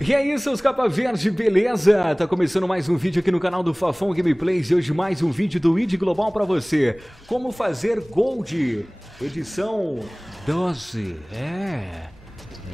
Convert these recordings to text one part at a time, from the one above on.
E é isso, seus capa verde, beleza? Tá começando mais um vídeo aqui no canal do Fafão Gameplays e hoje mais um vídeo do ID Global pra você. Como fazer Gold, edição 12, é...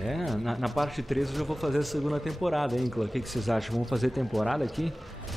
É, na, na, parte 3 eu já vou fazer a segunda temporada, hein, Clã? O que, que, vocês acham? Vamos fazer temporada aqui?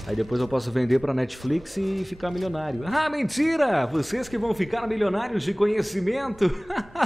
Aí depois eu posso vender pra Netflix e ficar milionário. Ah, mentira! Vocês que vão ficar milionários de conhecimento?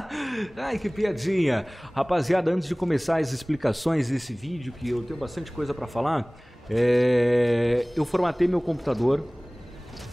Ai, que piadinha! Rapaziada, antes de começar as explicações desse vídeo, que eu tenho bastante coisa pra falar, é... eu formatei meu computador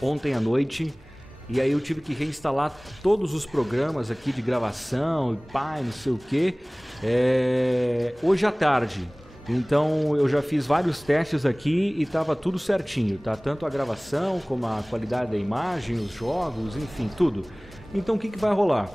ontem à noite. E aí eu tive que reinstalar todos os programas aqui de gravação e pai, não sei o que, é... hoje à tarde. Então eu já fiz vários testes aqui e estava tudo certinho, tá? Tanto a gravação como a qualidade da imagem, os jogos, enfim, tudo. Então o que, que vai rolar?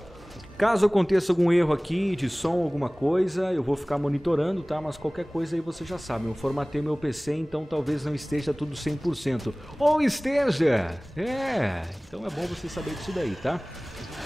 Caso aconteça algum erro aqui de som, alguma coisa, eu vou ficar monitorando, tá? Mas qualquer coisa aí você já sabe. Eu formatei meu PC, então talvez não esteja tudo 100%. Ou esteja! É, então é bom você saber disso daí, tá?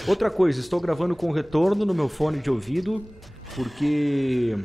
Outra coisa, estou gravando com retorno no meu fone de ouvido, porque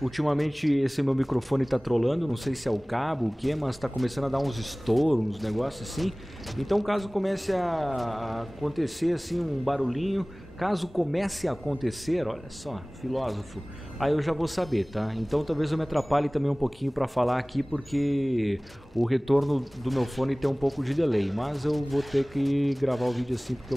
ultimamente esse meu microfone está trolando, não sei se é o cabo, o que, mas está começando a dar uns estouros, uns negócios assim. Então caso comece a acontecer assim um barulhinho, Caso comece a acontecer, olha só, filósofo, aí eu já vou saber, tá? Então talvez eu me atrapalhe também um pouquinho para falar aqui, porque o retorno do meu fone tem um pouco de delay, mas eu vou ter que gravar o vídeo assim porque o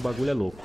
bagulho é louco.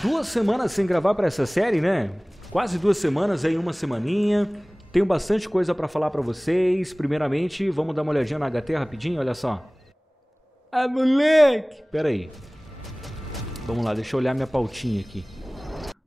Duas semanas sem gravar para essa série, né? Quase duas semanas aí, uma semaninha. Tenho bastante coisa para falar para vocês. Primeiramente, vamos dar uma olhadinha na HT rapidinho, olha só. Ah, moleque! Pera aí. Vamos lá, deixa eu olhar minha pautinha aqui.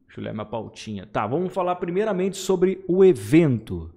Deixa eu olhar minha pautinha. Tá, vamos falar primeiramente sobre o evento.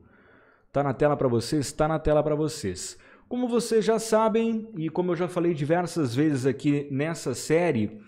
Tá na tela para vocês? Está na tela para vocês. Como vocês já sabem, e como eu já falei diversas vezes aqui nessa série,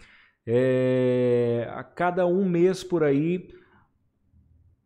é... a cada um mês por aí,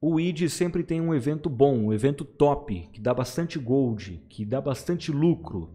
o ID sempre tem um evento bom, um evento top, que dá bastante gold, que dá bastante lucro.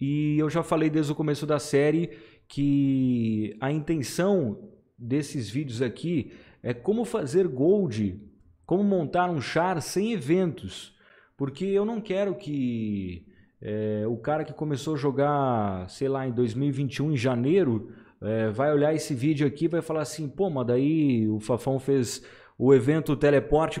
E eu já falei desde o começo da série que a intenção desses vídeos aqui é como fazer gold, como montar um char sem eventos. Porque eu não quero que é, o cara que começou a jogar, sei lá, em 2021, em janeiro, é, vai olhar esse vídeo aqui e vai falar assim, pô, mas daí o Fafão fez o evento Teleporte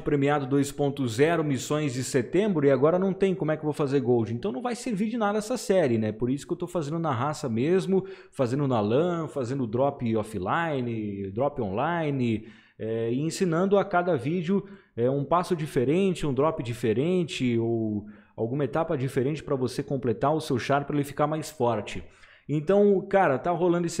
Premiado 2.0, missões de setembro, e agora não tem como é que eu vou fazer gold. Então não vai servir de nada essa série, né? Por isso que eu estou fazendo na raça mesmo, fazendo na LAN, fazendo drop offline, drop online, é, e ensinando a cada vídeo é, um passo diferente, um drop diferente ou alguma etapa diferente para você completar o seu char para ele ficar mais forte. Então, cara, tá rolando esse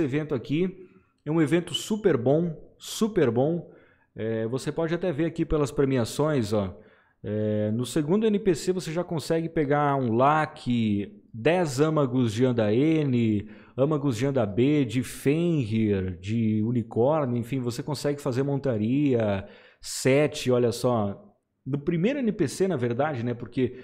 evento aqui. É um evento super bom, super bom. É, você pode até ver aqui pelas premiações, ó. É, no segundo NPC você já consegue pegar um LAC, 10 âmagos de Andaene, âmagos de Andabê, de Fenrir, de unicórnio, enfim, você consegue fazer montaria, 7, olha só. No primeiro NPC, na verdade, né? Porque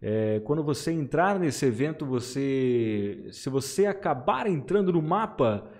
é, quando você entrar nesse evento, você, se você acabar entrando no mapa,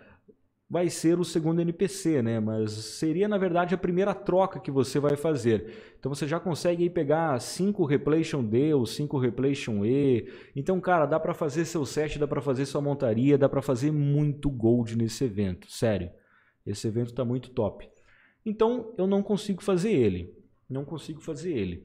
vai ser o segundo NPC, né? Mas seria na verdade a primeira troca que você vai fazer. Então você já consegue aí pegar 5 Replation D ou 5 Replation E. Então, cara, dá para fazer seu set, dá para fazer sua montaria, dá para fazer muito gold nesse evento, sério. Esse evento tá muito top. Então, eu não consigo fazer ele. Não consigo fazer ele.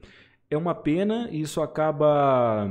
É uma pena, isso acaba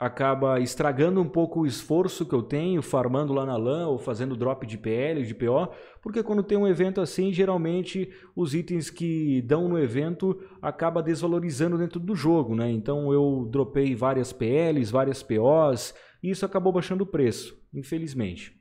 acaba estragando um pouco o esforço que eu tenho farmando lá na LAN ou fazendo drop de PL, de PO, porque quando tem um evento assim, geralmente os itens que dão no evento acaba desvalorizando dentro do jogo, né? Então eu dropei várias PLs, várias POs, e isso acabou baixando o preço, infelizmente.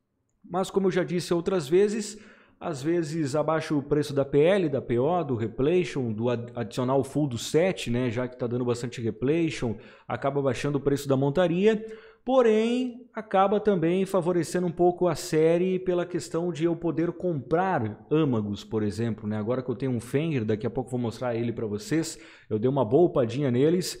Mas como eu já disse outras vezes, às vezes abaixa o preço da PL, da PO, do replation, do adicional full do set, né, já que está dando bastante replation, acaba baixando o preço da montaria, porém acaba também favorecendo um pouco a série pela questão de eu poder comprar âmagos, por exemplo. Né? Agora que eu tenho um Fenrir, daqui a pouco vou mostrar ele para vocês, eu dei uma boa upadinha neles,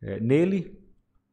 é, nele,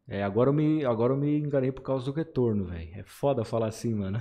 é, agora eu, me, agora eu me enganei por causa do retorno, velho. É foda falar assim, mano.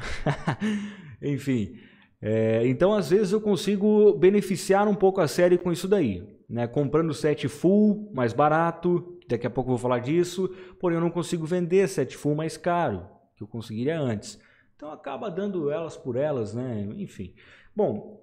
Enfim, é, então, às vezes, eu consigo beneficiar um pouco a série com isso daí. Né? Comprando set full, mais barato, Daqui a pouco eu vou falar disso, porém eu não consigo vender 7 full mais caro, que eu conseguiria antes. Então acaba dando elas por elas, né? Enfim. Bom,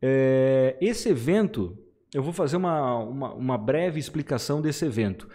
é, esse evento, eu vou fazer uma, uma, uma, breve explicação desse evento.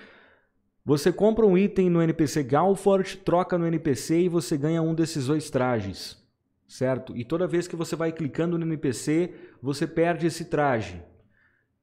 Você compra um item no NPC Galfort, troca no NPC e você ganha um desses dois trajes, certo? E toda vez que você vai clicando no NPC, você perde esse traje.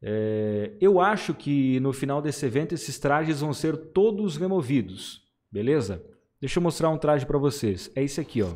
É, eu acho que no final desse evento esses trajes vão ser todos removidos, beleza? Deixa eu mostrar um traje para vocês. É esse aqui, ó.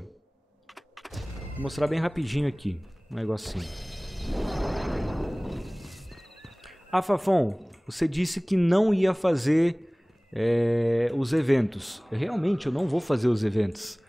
Vou mostrar bem rapidinho aqui, um negocinho. Ah, Fafon, você disse que não ia fazer é, os eventos. Realmente, eu não vou fazer os eventos.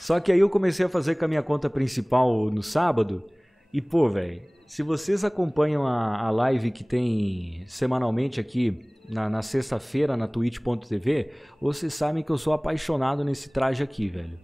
Só que aí eu comecei a fazer com a minha conta principal no sábado. E, pô, velho, se vocês acompanham a, a live que tem semanalmente aqui na, na sexta-feira na twitch.tv, vocês sabem que eu sou apaixonado nesse traje aqui, velho.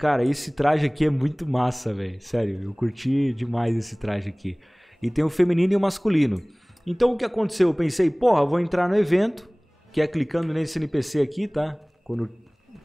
Cara, esse traje aqui é muito massa, velho. Sério, eu curti demais esse traje aqui. E tem o feminino e o masculino. Então o que aconteceu? Eu pensei, porra, vou entrar no evento, que é clicando nesse NPC aqui, tá? Quando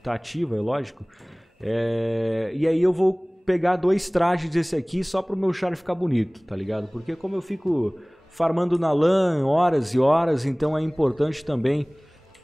tá ativo, é lógico. É... E aí eu vou pegar dois trajes desse aqui só pro meu char ficar bonito, tá ligado? Porque como eu fico farmando na LAN horas e horas, então é importante também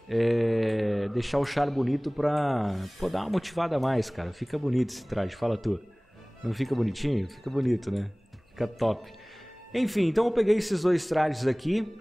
é, deixar o char bonito pra pô, dar uma motivada a mais, cara. Fica bonito esse traje, fala tu. Não fica bonitinho? Fica bonito, né? Fica top. Enfim, então eu peguei esses dois trajes aqui,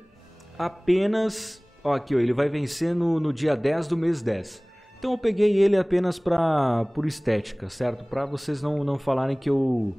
apenas... Ó, aqui, ó, ele vai vencer no, no dia 10 do mês 10. Então eu peguei ele apenas pra, por estética, certo? Para vocês não, não falarem que eu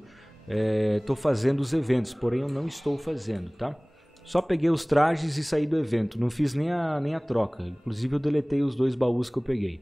estou é, fazendo os eventos, porém eu não estou fazendo, tá? Só peguei os trajes e saí do evento, não fiz nem a, nem a troca. Inclusive eu deletei os dois baús que eu peguei.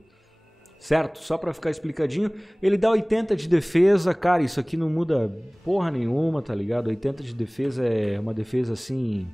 Certo? Só para ficar explicadinho, ele dá 80 de defesa, cara, isso aqui não muda porra nenhuma, tá ligado? 80 de defesa é uma defesa assim...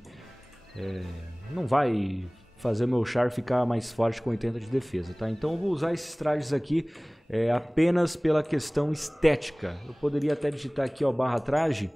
É, não vai fazer meu char ficar mais forte com 80 de defesa, tá? Então eu vou usar esses trajes aqui é, apenas pela questão estética. Eu poderia até digitar aqui, ó, barra traje,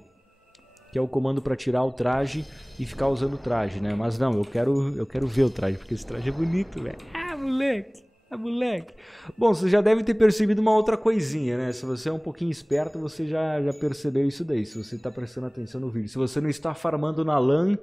que é o comando para tirar o traje e ficar usando o traje, né? Mas não, eu quero, eu quero ver o traje, porque esse traje é bonito, velho. Ah, moleque! Ah, moleque! Bom, você já deve ter percebido uma outra coisinha, né? Se você é um pouquinho esperto, você já, já percebeu isso daí, se você está prestando atenção no vídeo. Se você não está farmando na LAN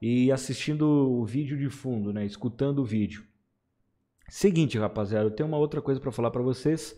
e assistindo o vídeo de fundo, né? Escutando o vídeo. Seguinte, rapaziada, eu tenho uma outra coisa para falar para vocês.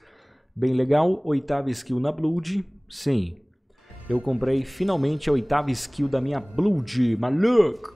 Bem legal, oitava skill na Blood. Sim, eu comprei finalmente a oitava skill da minha Blood, maluco!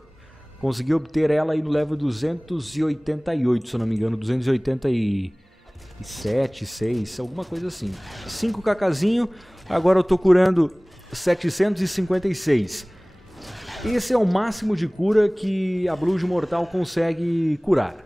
Consegui obter ela aí no level 288, se eu não me engano, 287, 6, alguma coisa assim. 5 kzinho, agora eu tô curando 756. Esse é o máximo de cura que a Blood Mortal consegue curar.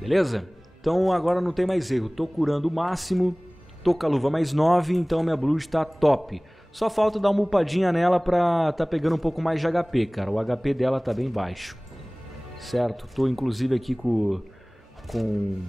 Beleza? Então agora não tem mais erro. Tô curando o máximo. Tô com a luva mais 9, então minha Blood está top. Só falta dar uma upadinha nela pra tá pegando um pouco mais de HP, cara. O HP dela tá bem baixo. Certo? Tô inclusive aqui com... Com...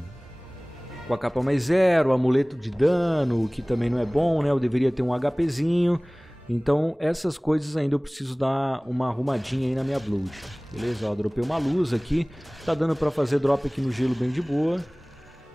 Com a capa mais zero, amuleto de dano, que também não é bom, né? Eu deveria ter um HPzinho. Então, essas coisas ainda eu preciso dar uma arrumadinha aí na minha Blood. Beleza? Ó, dropei uma luz aqui. Tá dando pra fazer drop aqui no gelo bem de boa.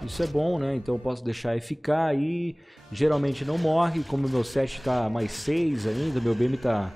Isso é bom, né? Então eu posso deixar ficar aí. Geralmente não morre, como meu 7 tá mais 6 ainda, meu BM tá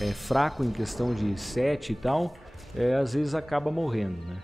é, fraco em questão de 7 e tal. É, às vezes acaba morrendo, né?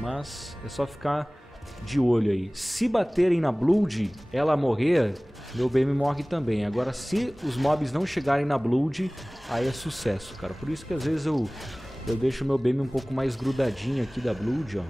Mas é só ficar de olho aí. Se baterem na Blood, ela morrer, meu BM morre também. Agora, se os mobs não chegarem na Blood, aí é sucesso, cara. Por isso que às vezes eu, eu deixo meu BM um pouco mais grudadinho aqui da Blood, ó.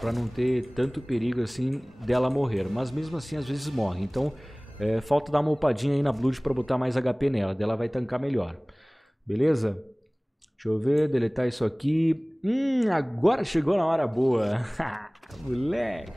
Pra não ter tanto perigo assim dela morrer. Mas mesmo assim, às vezes morre. Então, é, falta dar uma upadinha aí na Blood pra botar mais HP nela. Dela vai tancar melhor. Beleza? Deixa eu ver, deletar isso aqui. Hum, agora chegou na hora boa. Moleque.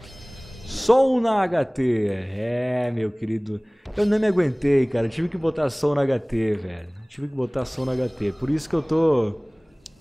Som na HT. É, meu querido. Eu nem me aguentei, cara. tive que botar som na HT, velho. tive que botar som na HT. Por isso que eu tô.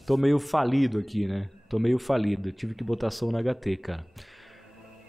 Tô meio falido aqui, né? Tô meio falido. tive que botar som na HT, cara.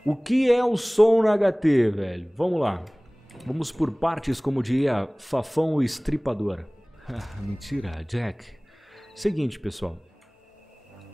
O que é o som na HT, velho? Vamos lá. Vamos por partes, como diria Fafão o Estripador. Mentira, Jack. Seguinte, pessoal.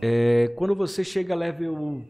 É, quando você chega level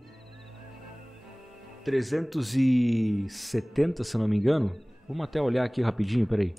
370, se não me engano. Vamos até olhar aqui rapidinho, peraí.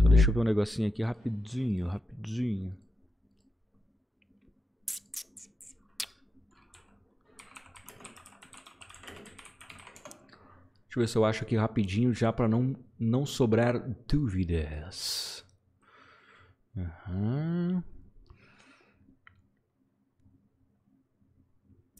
Só deixa eu ver um negocinho aqui rapidinho, rapidinho. Deixa eu ver se eu acho aqui rapidinho já para não, não sobrar dúvidas. Uhum.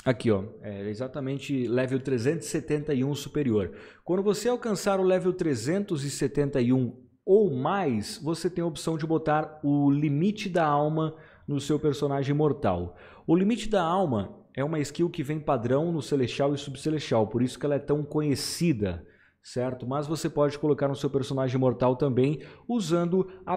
Aqui, ó, é exatamente level 371 superior. Quando você alcançar o level 371 ou mais, você tem a opção de botar o limite da alma no seu personagem mortal. O limite da alma é uma skill que vem padrão no Celestial e Subcelestial, por isso que ela é tão conhecida certo? Mas você pode colocar no seu personagem mortal também usando a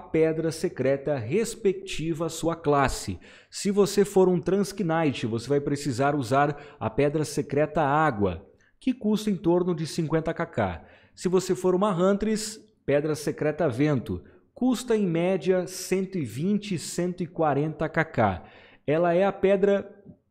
pedra secreta respectiva à sua classe. Se você for um Transknight, você vai precisar usar a pedra secreta água, que custa em torno de 50 kk. Se você for uma Huntress, pedra secreta vento, custa em média 120 140 kk. Ela é a pedra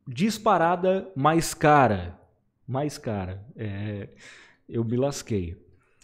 disparada mais cara. Mais cara. É eu me lasquei.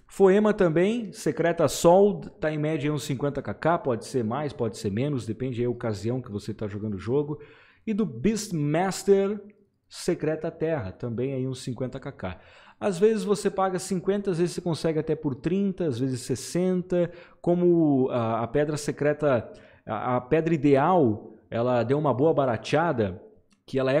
Foema também, Secreta Sol, está em média uns 50kk, pode ser mais, pode ser menos, depende da ocasião que você está jogando o jogo. E do Beastmaster, Secreta Terra, também aí uns 50kk. Às vezes você paga 50, às vezes você consegue até por 30, às vezes 60. Como a, a pedra secreta, a, a pedra ideal, ela deu uma boa barateada, que ela é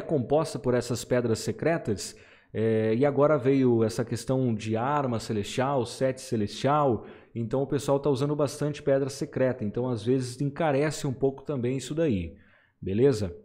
composta por essas pedras secretas, é, e agora veio essa questão de arma celestial, sete celestial, então o pessoal está usando bastante pedra secreta, então às vezes encarece um pouco também isso daí, beleza?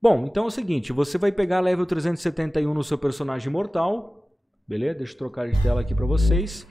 Bom, então é o seguinte, você vai pegar level 371 no seu personagem mortal, beleza? Deixa eu trocar de tela aqui para vocês.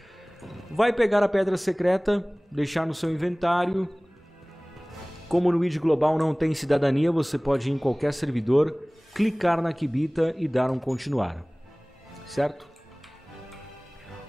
Vai pegar a pedra secreta, deixar no seu inventário. Como no ID Global não tem cidadania, você pode ir em qualquer servidor clicar na Kibita e dar um continuar. Certo?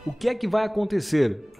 O que é que vai acontecer?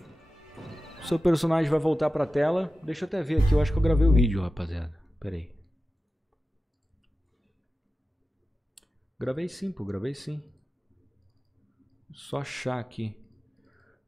O seu personagem vai voltar para a tela. Deixa eu até ver aqui, eu acho que eu gravei o vídeo, rapaziada. Pera aí. Gravei sim, pô, gravei sim. Só achar aqui.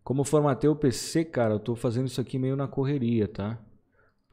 Como formatei o PC, cara, eu tô fazendo isso aqui meio na correria, tá?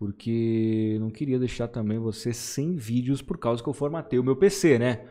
Porque não queria deixar também você sem vídeos por causa que eu formatei o meu PC, né?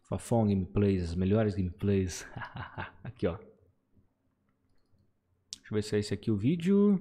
Fafão Gameplays, as melhores gameplays. aqui, ó. Deixa eu ver se é esse aqui o vídeo.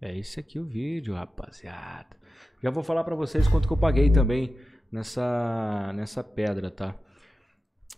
É esse aqui o vídeo, rapaziada. Já vou falar pra vocês quanto que eu paguei também nessa, nessa pedra, tá?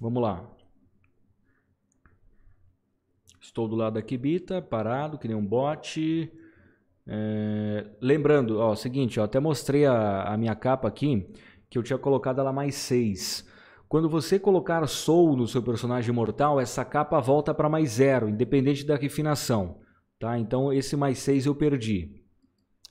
Vamos lá. Estou do lado da Kibita, parado, que nem um bote. É... Lembrando, ó, seguinte, ó, até mostrei a, a minha capa aqui, que eu tinha colocado ela mais 6. Quando você colocar Soul no seu personagem mortal, essa capa volta para mais 0, independente da refinação. Tá? Então esse mais 6 eu perdi.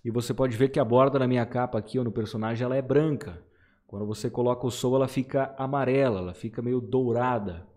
E você pode ver que a borda da minha capa aqui, ó, no personagem, ela é branca. Quando você coloca o Soul, ela fica amarela, ela fica meio dourada.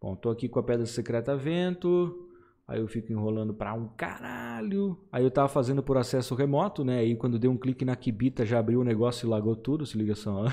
Bom, tô aqui com a pedra secreta vento. Aí eu fico enrolando para um caralho. Aí eu tava fazendo por acesso remoto, né? Aí quando dei um clique na Kibita já abriu o negócio e lagou tudo. Se liga só.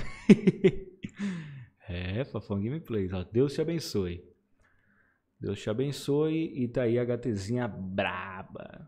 é, Fafão Gameplays. Ó. Deus te abençoe. Deus te abençoe. E tá aí a HTzinha braba.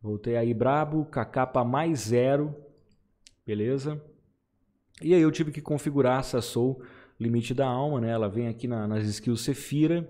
Voltei aí brabo, com a capa mais zero. Beleza? E aí eu tive que configurar essa Soul limite da alma, né? Ela vem aqui na, nas skills Sefira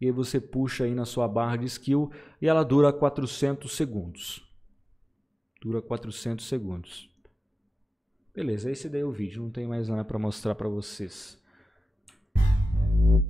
e aí você puxa aí na sua barra de skill e ela dura 400 segundos. Dura 400 segundos. Beleza, esse daí é o vídeo, não tem mais nada para mostrar para vocês.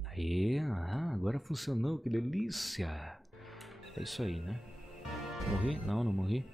Aí, ah, agora funcionou, que delícia. É isso aí, né? Morri? Não, não morri.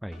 Aí.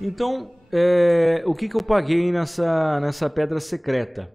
Então, é, o que, que eu paguei nessa, nessa pedra secreta?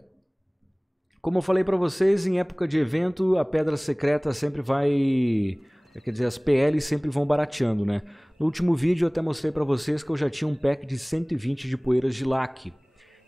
Como eu falei para vocês, em época de evento, a pedra secreta sempre vai... Quer dizer, as PLs sempre vão barateando, né? No último vídeo eu até mostrei para vocês que eu já tinha um pack de 120 de poeiras de lac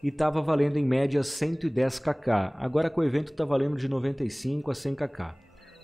e estava valendo em média 110 kk. Agora com o evento está valendo de 95 a 100 kk,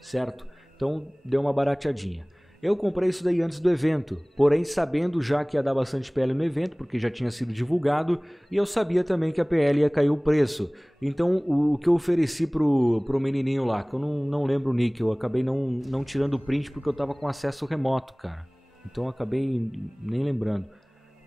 certo? Então deu uma barateadinha. Eu comprei isso daí antes do evento, porém sabendo já que ia dar bastante PL no evento, porque já tinha sido divulgado, e eu sabia também que a PL ia cair o preço. Então o, que eu ofereci pro, pro menininho lá, que eu não, não lembro o nick, eu acabei não, não tirando o print porque eu tava com acesso remoto, cara. Então eu acabei nem lembrando.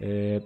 É,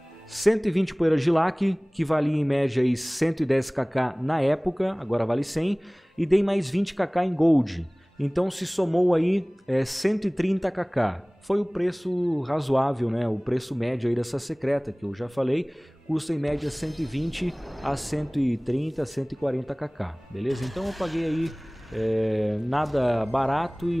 120 poeiras de lac, que valia em média aí 110 kk na época, agora vale 100, e dei mais 20 kk em gold. Então se somou aí é, 130 kk. Foi o preço razoável, né? O preço médio aí dessa secreta que eu já falei, custa em média 120 a 130, 140 kk, beleza? Então eu paguei aí é, nada barato e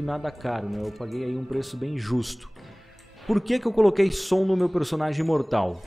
nada caro, né? Eu paguei aí um preço bem justo. Por que, que eu coloquei som no meu personagem mortal?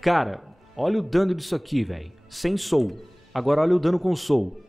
Cara, olha o dano disso aqui, velho. Sem soul. Agora olha o dano com soul.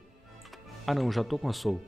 Ah não, já tô com a soul.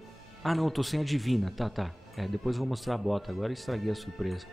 Ah não, tô sem a divina. Tá, tá. É, depois eu vou mostrar a bota. Agora estraguei a surpresa.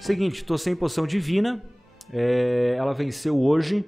Seguinte, tô sem poção divina. É, ela venceu hoje.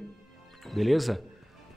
Beleza?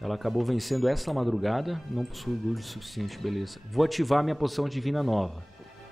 Ela acabou vencendo essa madrugada. Não possui gold suficiente, beleza. Vou ativar minha poção divina nova.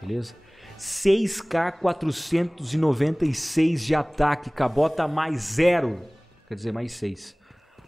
Beleza? 6k 496 de ataque. Cabota mais zero. Quer dizer, mais 6.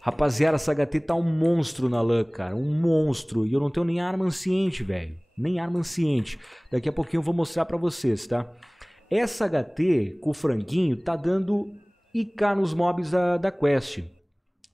Rapaziada, essa HT tá um monstro na LAN, cara. Um monstro. E eu não tenho nem arma anciente, velho. Nem arma anciente. Daqui a pouquinho eu vou mostrar pra vocês, tá? Essa HT com o franguinho tá dando IK nos mobs da, da quest.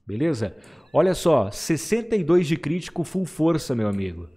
Beleza? Olha só, 62 de crítico full força, meu amigo.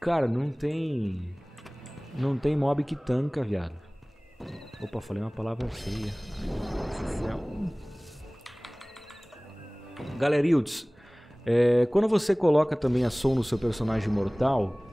Cara, não tem... Não tem mob que tanca, viado. Opa, falei uma palavra feia. Galerildes, é, quando você coloca também a som no seu personagem mortal,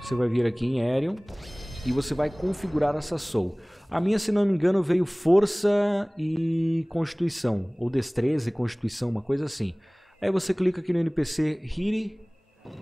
você vai vir aqui em Aerion e você vai configurar essa soul. A minha, se não me engano, veio força e constituição, ou destreza e constituição, uma coisa assim. Aí você clica aqui no NPC Hiri,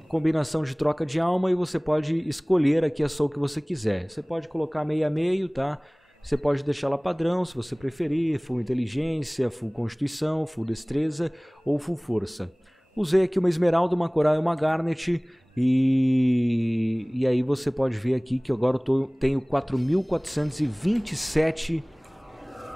combinação de troca de alma, e você pode escolher aqui a soul que você quiser. Você pode colocar meio a meio, tá? Você pode deixar ela padrão, se você preferir, full inteligência, full constituição, full destreza ou full força. Usei aqui uma esmeralda, uma coral e uma garnet e, e aí você pode ver aqui que agora eu tô, tenho 4.427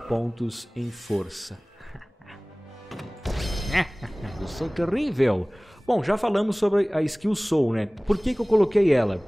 pontos em força. eu sou terrível. Bom, já falamos sobre a skill Soul, né? Por que, que eu coloquei ela?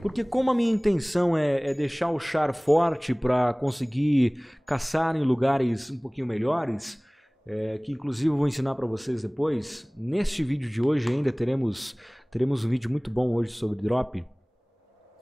Porque como a minha intenção é, é deixar o char forte para conseguir caçar em lugares um pouquinho melhores, é, que inclusive eu vou ensinar para vocês depois, neste vídeo de hoje ainda teremos, teremos um vídeo muito bom hoje sobre drop.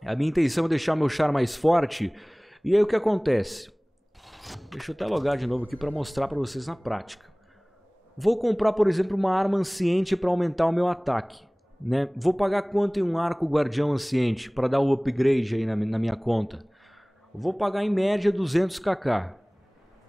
A minha intenção é deixar meu char mais forte. E aí o que acontece? Deixa eu até logar de novo aqui para mostrar para vocês na prática. Vou comprar, por exemplo, uma arma anciente para aumentar o meu ataque. Né? Vou pagar quanto em um arco guardião anciente para dar o upgrade aí na, na minha conta? Vou pagar em média 200 kk,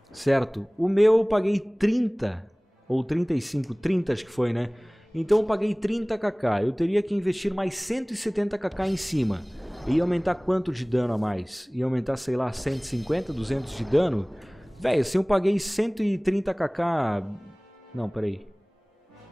certo? O meu eu paguei 30 ou 35, 30 acho que foi, né? Então eu paguei 30 kk, eu teria que investir mais 170 kk em cima. Ia aumentar quanto de dano a mais? Ia aumentar, sei lá, 150, 200 de dano? Velho, assim eu paguei 130 kk... Não, peraí.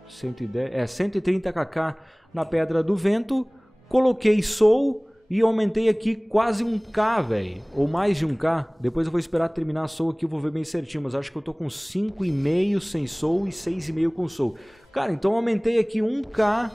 110, é 130 kk na Pedra do Vento, coloquei Soul e aumentei aqui quase um K, velho. Ou mais de um K. Depois eu vou esperar terminar a Soul aqui, eu vou ver bem certinho. Mas acho que eu tô com 5,5 sem Soul e 6,5 com Soul. Cara, então aumentei aqui 1K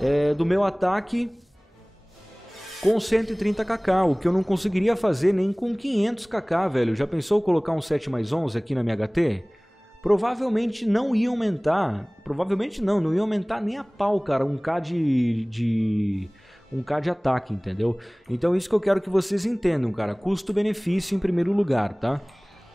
é, do meu ataque com 130 kk, o que eu não conseguiria fazer nem com 500 kk, velho. Já pensou colocar um 7 mais 11 aqui na minha HT? provavelmente não ia aumentar, provavelmente não, não ia aumentar nem a pau, cara, um K de, de um K de ataque, entendeu? Então isso que eu quero que vocês entendam, cara, custo-benefício em primeiro lugar, tá?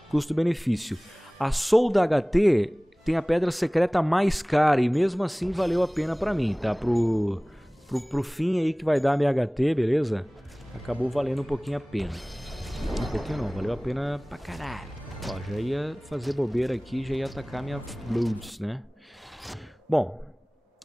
Custo-benefício. A Soul da HT tem a pedra secreta mais cara e mesmo assim valeu a pena pra mim, tá? Pro, pro, pro fim aí que vai dar a minha HT, beleza? Acabou valendo um pouquinho a pena. Um pouquinho não, valeu a pena pra caralho. Ó, já ia fazer bobeira aqui, já ia atacar minha Bloods, né? Bom,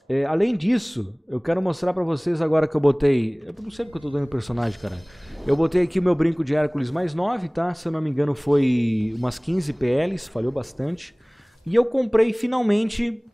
é, além disso, eu quero mostrar pra vocês agora que eu botei... Eu não sei porque eu tô dando personagem, cara. Eu botei aqui o meu brinco de Hércules mais 9, tá? Se eu não me engano foi umas 15 PLs, falhou bastante. E eu comprei finalmente...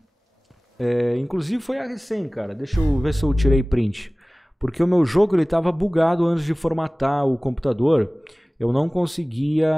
É, inclusive foi a recém, cara. Deixa eu ver se eu tirei print. Porque o meu jogo ele estava bugado antes de formatar o computador. Eu não conseguia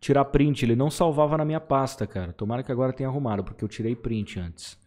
tirar print, ele não salvava na minha pasta, cara. Tomara que agora tenha arrumado, porque eu tirei print antes.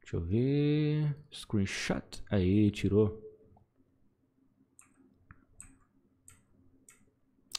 Deixa eu ver. Screenshot. Aí, tirou.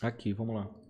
Aqui, vamos lá.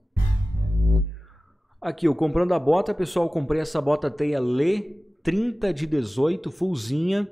Aqui, eu comprando a bota, pessoal, comprei essa bota teia Lê 30 de 18, fullzinha,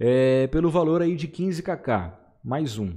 é, pelo valor aí de 15kk, mais um,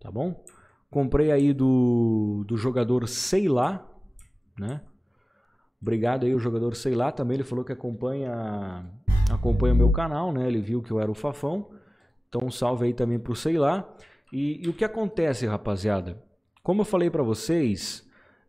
tá bom? Comprei aí do, do jogador Sei Lá, né? Obrigado aí o jogador Sei Lá, também ele falou que acompanha acompanha o meu canal, né? Ele viu que eu era o Fafão, então salve aí também pro Sei Lá. E, e o que acontece, rapaziada? Como eu falei para vocês,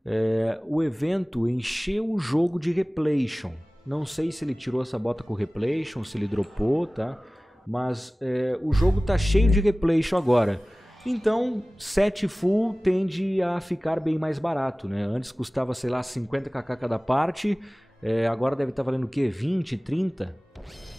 é, o evento encheu o jogo de replation. Não sei se ele tirou essa bota com replation, se ele dropou, tá? Mas é, o jogo tá cheio de replation agora. Então, 7 full tende a ficar bem mais barato, né? Antes custava, sei lá, 50kk cada parte, é, agora deve estar tá valendo o quê? 20, 30?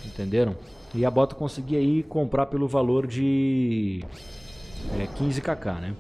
Entenderam? E a bota conseguia aí comprar pelo valor de é, 15kk, né?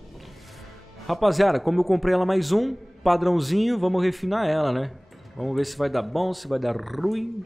Rapaziada, como eu comprei ela mais um, padrãozinho, vamos refinar ela, né? Vamos ver se vai dar bom, se vai dar ruim.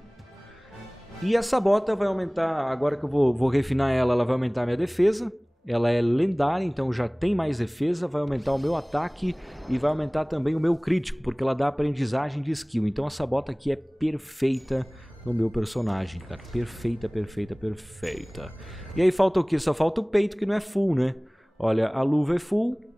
E essa bota vai aumentar, agora que eu vou, vou refinar ela, ela vai aumentar a minha defesa. Ela é lendária, então já tem mais defesa, vai aumentar o meu ataque e vai aumentar também o meu crítico, porque ela dá aprendizagem de skill. Então essa bota aqui é perfeita no meu personagem, cara. Perfeita, perfeita, perfeita. E aí falta o que? Só falta o peito que não é full, né? Olha, a luva é full,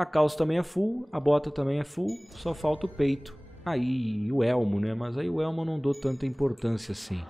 a calça também é full, a bota também é full, só falta o peito. Aí o elmo, né? Mas aí o elmo eu não dou tanta importância assim.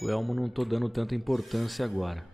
O elmo não tô dando tanta importância agora.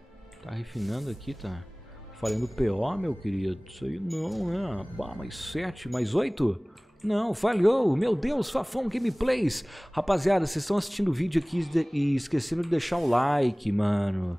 Tá refinando aqui, tá? Falando PO, meu querido. Isso aí não, né? Bah, mais 7, mais 8? Não, falhou. Meu Deus, Fafão Gameplays. Rapaziada, vocês estão assistindo o vídeo aqui e esquecendo de deixar o like, mano.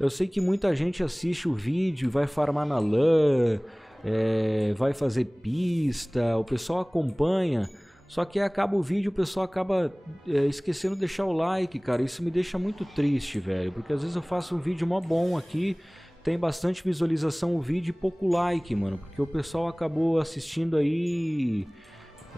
Eu sei que muita gente assiste o vídeo, vai farmar na LAN, é, vai fazer pista, o pessoal acompanha. Só que acaba o vídeo, o pessoal acaba é, esquecendo de deixar o like, cara. Isso me deixa muito triste, velho. Porque às vezes eu faço um vídeo mó bom aqui, tem bastante visualização o vídeo e pouco like, mano. Porque o pessoal acabou assistindo aí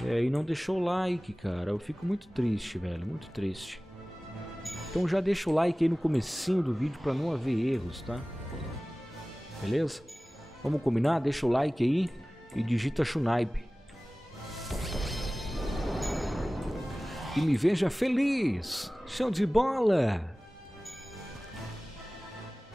é, e não deixou o like, cara. Eu fico muito triste, velho. Muito triste. Então já deixa o like aí no comecinho do vídeo para não haver erros, tá? Beleza? Vamos combinar? Deixa o like aí e digita Shunaip. E me veja feliz! Show de bola!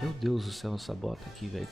Meu Deus do céu, essa bota aqui, velho.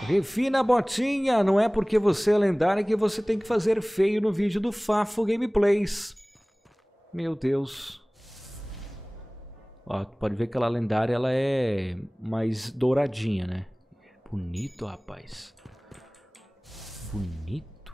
Refina a botinha, não é porque você é lendário que você tem que fazer feio no vídeo do Fafo Gameplays. Meu Deus. Ó, pode ver que ela lendária ela é mais douradinha, né? Bonito, rapaz. Bonito.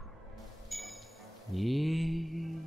E...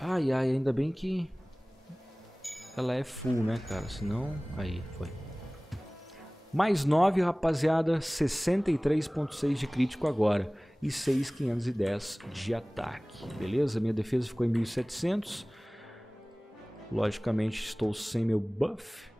Ai, ai, ainda bem que ela é full, né, cara? Senão... Aí, foi. Mais 9, rapaziada. 63.6 de crítico agora e 6,510 de ataque. Beleza? Minha defesa ficou em 1.700. Logicamente estou sem meu buff.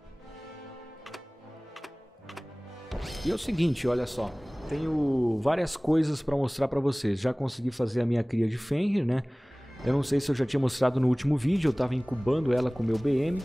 E é o seguinte, olha só. Tenho várias coisas para mostrar para vocês. Já consegui fazer a minha cria de Fenrir, né? Eu não sei se eu já tinha mostrado no último vídeo. Eu estava incubando ela com meu BM.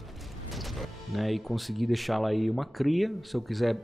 Né, e consegui deixá-la aí uma cria. Se eu quiser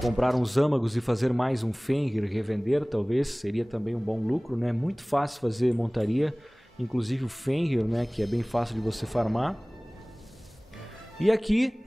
comprar uns âmagos e fazer mais um Fenrir, revender talvez, seria também um bom lucro, né? Muito fácil fazer montaria, inclusive o Fenrir, né, que é bem fácil de você farmar. E aqui,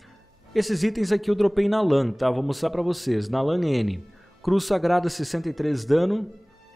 esses itens aqui eu dropei na LAN, tá? Vou mostrar para vocês. Na LAN N, Cruz Sagrada 63 dano,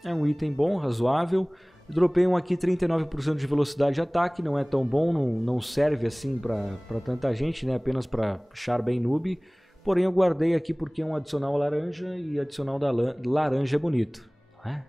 é um item bom, razoável. Dropei um aqui 39% de velocidade de ataque, não é tão bom, não, não serve assim para tanta gente, né? Apenas para char bem noob. Porém, eu guardei aqui porque é um adicional laranja e adicional da laranja é bonito. É?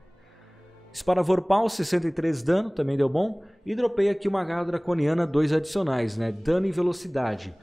Espada Vorpal, 63 dano, também deu bom. E dropei aqui uma garra draconiana, dois adicionais, né? Dano e velocidade.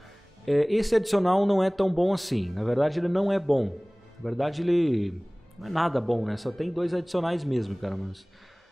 É, esse adicional não é tão bom assim. Na verdade, ele não é bom. Na verdade, ele não é nada bom, né? Só tem dois adicionais mesmo, cara. Mas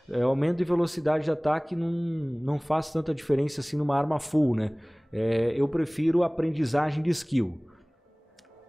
É, aumento de velocidade de ataque não, não faz tanta diferença assim numa arma full, né? É, eu prefiro aprendizagem de skill.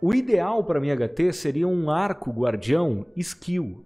O ideal para minha HT seria um arco guardião skill.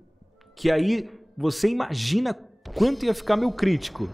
Que aí você imagina quanto ia ficar meu crítico.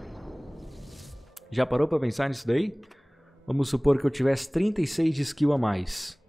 Já parou para pensar nisso daí? Vamos supor que eu tivesse 36 de skill a mais.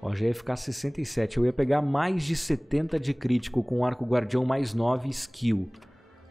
Ó, já ia ficar 67. Eu ia pegar mais de 70 de crítico com o arco guardião mais 9 skill.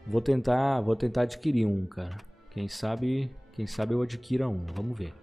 Vou tentar, vou tentar adquirir um, cara. Quem sabe, quem sabe eu adquira um. Vamos ver.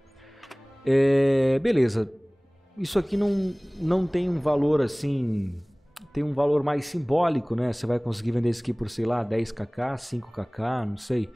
É, beleza. Isso aqui não, não tem um valor assim... Tem um valor mais simbólico, né? Você vai conseguir vender isso aqui por, sei lá, 10kk, 5kk, não sei.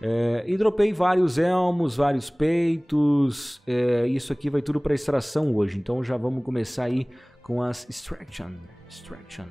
É, e dropei vários elmos, vários peitos. É, isso aqui vai tudo para extração hoje. Então já vamos começar aí com as extraction. extraction.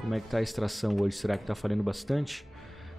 Como é que tá a extração hoje? Será que tá falando bastante?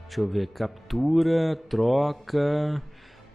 Deixa eu ver. Captura, troca.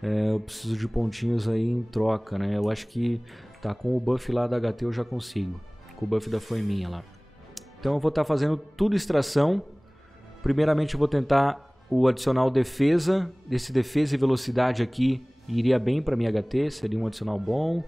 É, eu preciso de pontinhos aí em troca, né? Eu acho que tá com o buff lá da HT eu já consigo. Com o buff da foi minha lá. Então eu vou estar tá fazendo tudo extração. Primeiramente eu vou tentar o adicional defesa. Esse defesa e velocidade aqui iria bem para minha HT, seria um adicional bom.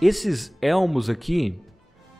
Esses elmos aqui,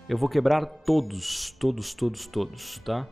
eu vou quebrar todos, todos, todos, todos, tá?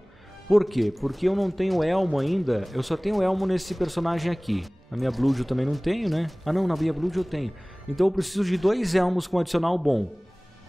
Por quê? Porque eu não tenho elmo ainda, eu só tenho elmo nesse personagem aqui. Na minha Blood eu também não tenho, né? Ah não, na minha Blood eu tenho. Então eu preciso de dois elmos com adicional bom,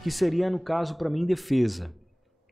que seria no caso para mim defesa.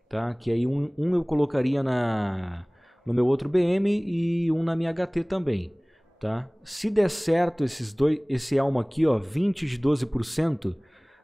Tá? Que aí um, um eu colocaria na, no meu outro BM e um na minha HT também. Tá? Se der certo esses dois, esse elmo aqui, ó, 20 de 12%,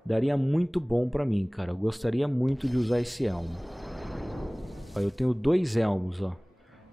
daria muito bom para mim, cara. Eu gostaria muito de usar esse elmo. Ó, eu tenho dois elmos, ó.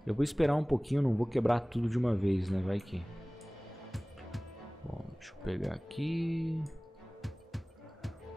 Eu vou esperar um pouquinho, não vou quebrar tudo de uma vez, né? Vai que. Bom, deixa eu pegar aqui.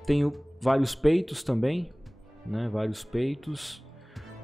Tenho vários peitos também, né? Vários peitos.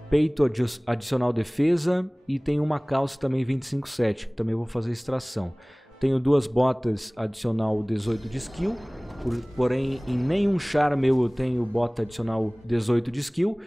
Peito adicional defesa e tenho uma calça também 25.7, que também vou fazer extração. Tenho duas botas adicional 18 de skill por, porém, em nenhum char meu eu tenho bota adicional 18 de skill.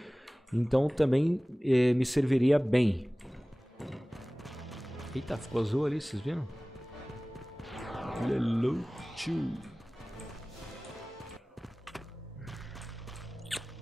Então também eh, me serviria bem. Eita, ficou azul ali, vocês viram? Hello, tio.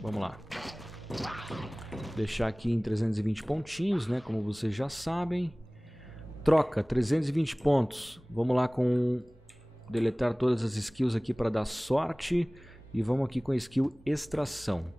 Vamos lá. Deixar aqui em 320 pontinhos, né? Como vocês já sabem. Troca, 320 pontos. Vamos lá com deletar todas as skills aqui para dar sorte. E vamos aqui com a skill extração.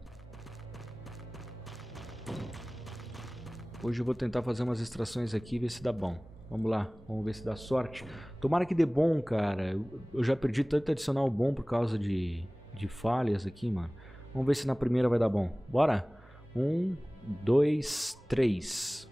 Hoje eu vou tentar fazer umas extrações aqui e ver se dá bom. Vamos lá, vamos ver se dá sorte. Tomara que dê bom, cara. Eu já perdi tanto adicional bom por causa de, de falhas aqui, mano. Vamos ver se na primeira vai dar bom. Bora? Um, dois, três.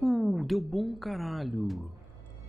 Uh, deu bom, caralho.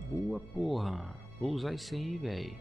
Boa, porra. Vou usar esse aí, velho.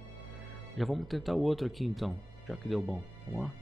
Já vamos tentar o outro aqui então, já que deu bom. Vamos lá.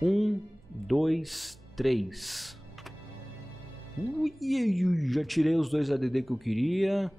Um, dois, três. Ui, já tirei os dois ADD que eu queria.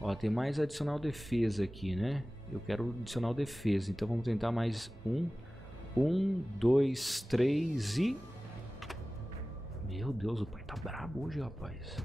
Ó, tem mais adicional defesa aqui, né? Eu quero adicional defesa, então vamos tentar mais um. Um, dois, três e... Meu Deus, o pai tá brabo hoje, rapaz.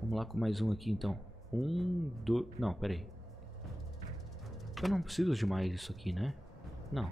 Vamos lá com mais um aqui, então. Um, dois... Não, peraí. Eu não preciso de mais isso aqui, né? Não.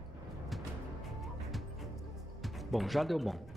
Bom, já deu bom.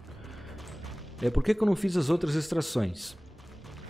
É, por que, que eu não fiz as outras extrações?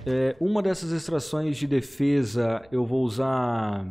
É, uma dessas extrações de defesa eu vou usar...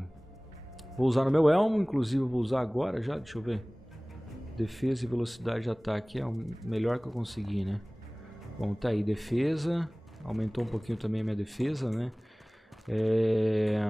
Vou usar no meu elmo, inclusive vou usar agora já, deixa eu ver. Defesa e velocidade de ataque é o melhor que eu consegui, né? Bom, tá aí, defesa. Aumentou um pouquinho também a minha defesa, né? É...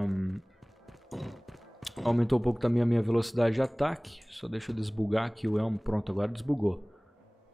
Aumentou um pouco também a minha velocidade de ataque. Só deixa eu desbugar aqui o elmo. Pronto, agora desbugou.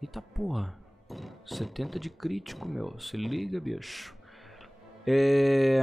Eita porra. 70 de crítico, meu. Se liga, bicho. É...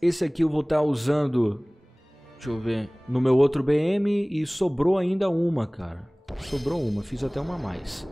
Esse aqui eu vou estar tá usando... Deixa eu ver. No meu outro BM e sobrou ainda uma, cara. Sobrou uma. Fiz até uma a mais.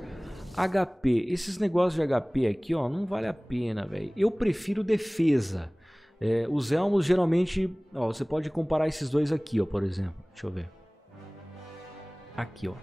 HP. Esses negócios de HP aqui, ó, não vale a pena, velho. Eu prefiro defesa. É, os elmos geralmente, ó, você pode comparar esses dois aqui, ó, por exemplo. Deixa eu ver. Aqui, ó.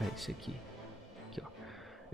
É esse aqui.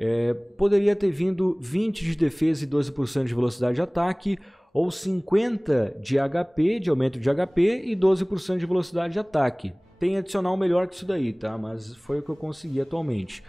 É, poderia ter vindo 20 de defesa e 12% de velocidade de ataque, ou 50 de HP, de aumento de HP, e 12% de velocidade de ataque. Tem adicional melhor que isso daí, tá? Mas foi o que eu consegui atualmente.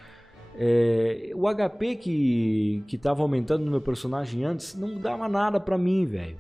É, o HP que que estava aumentando no meu personagem antes não dava nada pra mim, velho.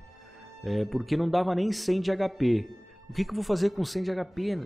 É, porque não dava nem 100 de HP. O que, que eu vou fazer com 100 de HP,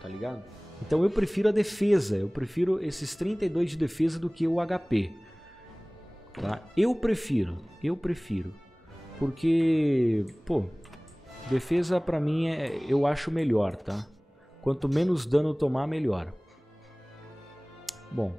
tá ligado? Então eu prefiro a defesa, eu prefiro esses 32 de defesa do que o HP. Tá? Eu prefiro, eu prefiro. Porque, pô, defesa pra mim é, eu acho melhor, tá? Quanto menos dano tomar, melhor. Bom,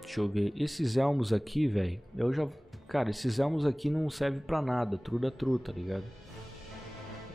deixa eu ver. Esses elmos aqui, velho, eu já... Cara, esses elmos aqui não servem pra nada, truda tru, tá ligado?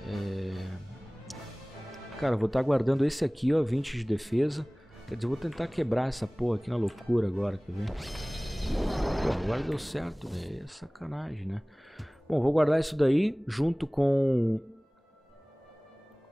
É... Cara, vou estar tá guardando esse aqui, ó, 20 de defesa. Quer dizer, vou tentar quebrar essa porra aqui na loucura agora, quer ver? Pô, agora deu certo, velho. É sacanagem, né? Bom, vou guardar isso daí junto com...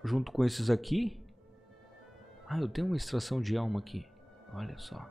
Junto com esses aqui. Ah, eu tenho uma extração de alma aqui. Olha só.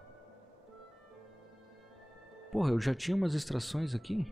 Porra, eu já tinha umas extrações aqui?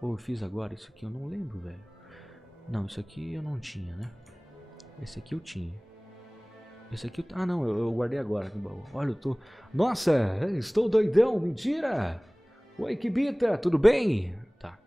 Ou eu fiz agora isso aqui? Eu não lembro, velho. Não, isso aqui eu não tinha, né? Esse aqui eu tinha. Esse aqui eu... Ah, não, eu, eu guardei agora no baú. Olha, eu tô... Nossa, estou doidão, mentira! Oi, Kibita, tudo bem? Tá.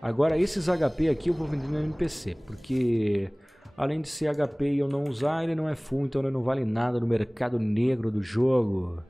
Agora, esses HP aqui eu vou vender no NPC, porque... Além de ser HP e eu não usar, ele não é full, então ele não vale nada no mercado negro do jogo.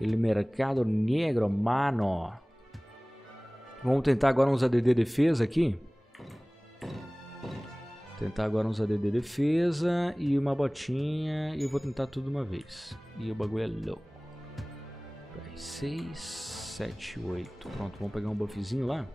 Ele mercado negro, mano. Vamos tentar agora uns ADD defesa aqui. Tentar agora uns ADD defesa e uma botinha. E eu vou tentar tudo uma vez. E o bagulho é louco. 6, 7, 8. Pronto, vamos pegar um buffzinho lá.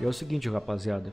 E é o seguinte, rapaziada.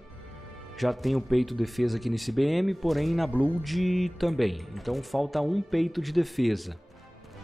Já tem o peito defesa aqui nesse BM, porém na Blood também. Então falta um peito de defesa.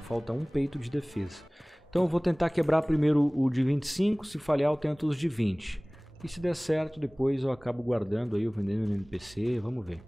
Falta um peito de defesa. Então eu vou tentar quebrar primeiro o de 25, se falhar eu tento os de 20. E se der certo, depois eu acabo guardando aí, vendendo no NPC, vamos ver.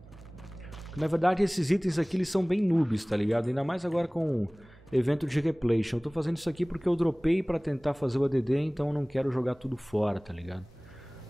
Na verdade, esses itens aqui eles são bem noobs, tá ligado? Ainda mais agora com evento de replay. Eu tô fazendo isso aqui porque eu dropei para tentar fazer o ADD, então eu não quero jogar tudo fora, tá ligado?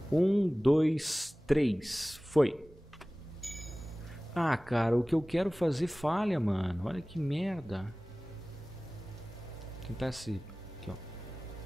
Um, dois, três. Foi. Ah, cara, o que eu quero fazer falha, mano. Olha que merda. Tentar esse... Aqui, ó.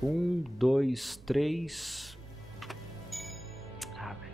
Um, dois, três...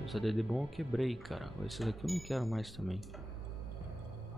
Os ADD bom eu quebrei, cara. Esses aqui eu não quero mais também.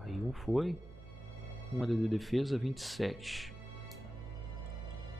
Aí um foi. Um ADD defesa, 27.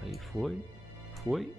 Aí foi. Foi.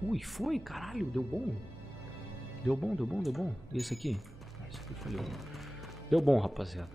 Ui, foi, caralho, deu bom. Deu bom, deu bom, deu bom. E esse aqui? Ah, esse aqui falhou. Deu bom, rapaziada.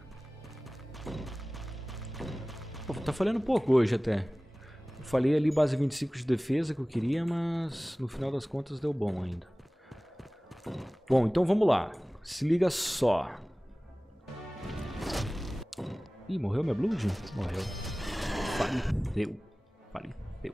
Pô, tá falhando pouco hoje até. Eu falei ali base 25 de defesa que eu queria, mas no final das contas deu bom ainda. Bom, então vamos lá. Se liga só. Ih, morreu minha Blood? Morreu. Faleceu. Faleceu.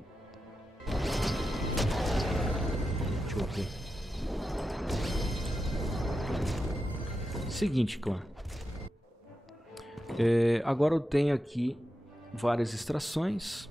Deixa eu ver. Seguinte, clã. É, agora eu tenho aqui várias extrações.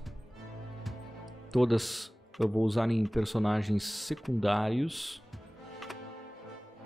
Todas eu vou usar em personagens secundários.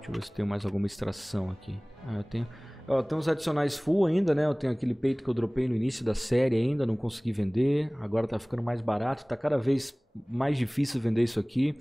Deixa eu ver se tem mais alguma extração aqui. Ah, eu tenho... Ó, tem uns adicionais full ainda, né? Eu tenho aquele peito que eu dropei no início da série ainda, não consegui vender. Agora tá ficando mais barato, tá cada vez mais difícil vender isso aqui.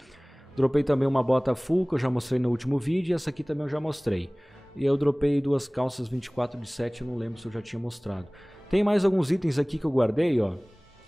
Dropei também uma bota full que eu já mostrei no último vídeo e essa aqui também eu já mostrei. E eu dropei duas calças 24 de 7, eu não lembro se eu já tinha mostrado. Tem mais alguns itens aqui que eu guardei, ó.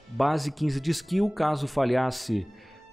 Base 15 de skill, caso falhasse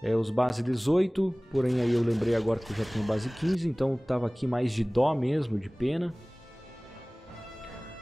é, os base 18, porém aí eu lembrei agora que eu já tenho base 15, então tava aqui mais de dó mesmo, de pena.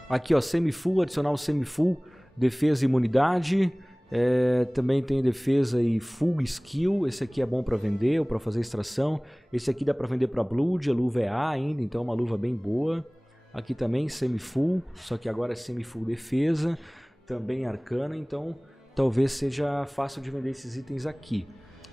Aqui ó, semi-full, adicional semi-full, defesa e imunidade. É, também tem defesa e full skill, esse aqui é bom para vender ou para fazer extração. Esse aqui dá para vender para Blood, a luva é A ainda, então é uma luva bem boa. Aqui também semi-full, só que agora é semi-full defesa, também arcana, então talvez seja fácil de vender esses itens aqui.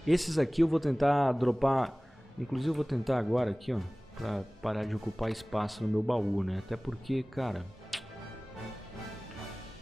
Esses aqui eu vou tentar dropar, inclusive eu vou tentar agora aqui, ó, pra parar de ocupar espaço no meu baú, né? Até porque, cara,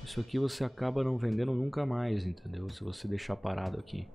Isso aqui você acaba não vendendo nunca mais, entendeu? Se você deixar parado aqui.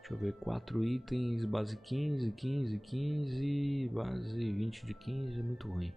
Deixa eu ver, 4 itens, base 15, 15, 15, base 20 de 15, é muito ruim.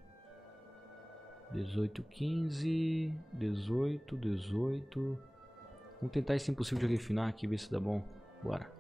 18, 15, 18, 18. Vamos tentar esse impossível de refinar aqui, ver se dá bom. Bora.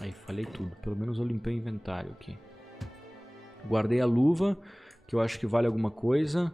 Aí, falei tudo. Pelo menos eu limpei o inventário aqui. Guardei a luva, que eu acho que vale alguma coisa.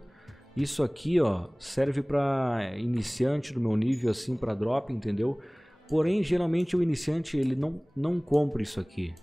Isso aqui, ó, serve para iniciante do meu nível, assim, para drop, entendeu? Porém, geralmente o iniciante, ele não, não compra isso aqui.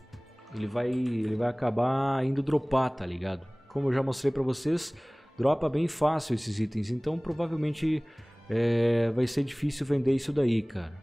Ele vai, ele vai acabar indo dropar, tá ligado? Como eu já mostrei para vocês, dropa bem fácil esses itens. Então, provavelmente, é, vai ser difícil vender isso daí, cara.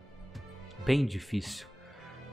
Bem difícil.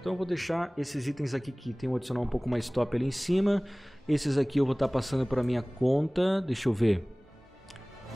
Então eu vou deixar esses itens aqui que tem um adicional um pouco mais top ali em cima. Esses aqui eu vou estar tá passando para minha conta. Deixa eu ver.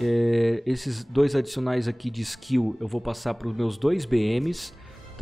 É, esses dois adicionais aqui de skill eu vou passar para os meus dois BMs,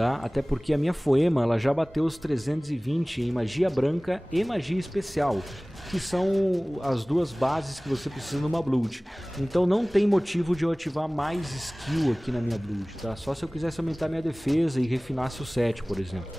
tá? Até porque a minha Foema ela já bateu os 320 em magia branca e magia especial, que são as duas bases que você precisa numa Blood. Então não tem motivo de eu ativar mais skill aqui na minha Blood, tá? Só se eu quisesse aumentar minha defesa e refinasse o set, por exemplo.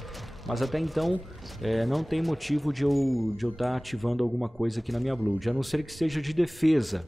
Mas até então é, não tem motivo de eu estar de eu tá ativando alguma coisa aqui na minha Blood, a não ser que seja de defesa.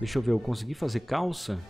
Deixa eu ver, eu consegui fazer calça?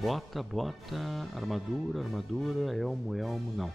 Bota, bota, armadura, armadura, elmo, elmo, não.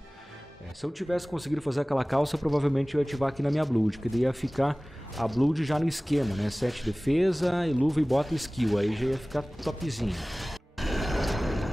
É, se eu tivesse conseguido fazer aquela calça, provavelmente eu ia ativar aqui na minha Blood, que daí ia ficar a Blood já no esquema, né? 7 defesa, e luva e bota skill, aí já ia ficar topzinho.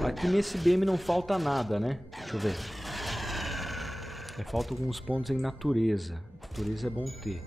Aqui nesse BM não falta nada, né? Deixa eu ver. É, falta alguns pontos em natureza. Natureza é bom ter.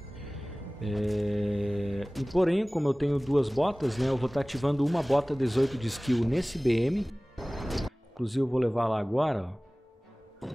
É... E porém, como eu tenho duas botas, né, eu vou estar ativando uma bota 18 de skill nesse BM. Inclusive eu vou levar lá agora. Ó.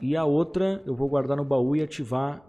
E a outra eu vou guardar no baú e ativar,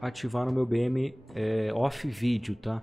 ativar no meu BM é, off vídeo, tá?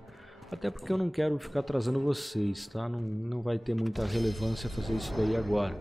Até porque eu não quero ficar atrasando vocês, tá? Não, não vai ter muita relevância fazer isso daí agora.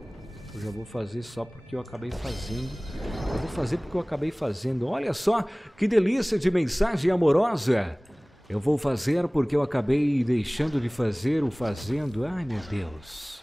Eu já vou fazer só porque eu acabei fazendo. Eu vou fazer porque eu acabei fazendo. Olha só que delícia de mensagem amorosa. Eu vou fazer porque eu acabei deixando de fazer o fazendo. Ai, meu Deus.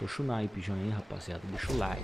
Deixa o naipe já, hein, rapaziada. Deixa o like.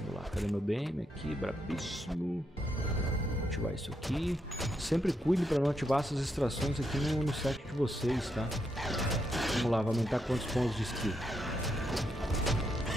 Vamos lá, cadê meu BM aqui? Brabíssimo. Vou ativar isso aqui. Sempre cuide para não ativar essas extrações aqui no, no set de vocês, tá? Vamos lá, vai aumentar quantos pontos de skill?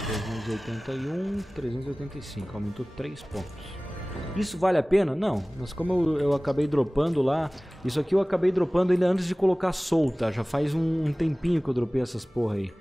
381, 385, aumentou 3 pontos. Isso vale a pena? Não, mas como eu, eu, acabei dropando lá, isso aqui eu acabei dropando ainda antes de colocar solta, já faz um, um tempinho que eu dropei essas porra aí.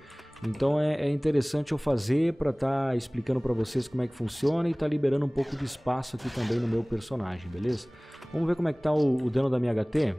Então é, é interessante eu fazer para estar tá explicando para vocês como é que funciona e tá liberando um pouco de espaço aqui também no meu personagem, beleza? Vamos ver como é que tá o, o dano da minha HT?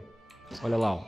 Olha lá, ó.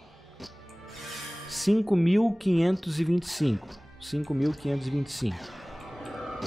5.525. 5.525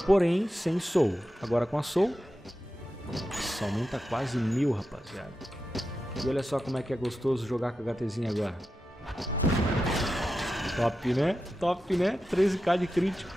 porém sem soul. Agora com a soul, nossa, aumenta quase mil, rapaziada. E olha só como é que é gostoso jogar com a HTzinha agora. Top, né? Top, né? 13k de crítico.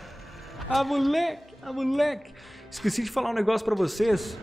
Ah, moleque! Ah, moleque! Esqueci de falar um negócio pra vocês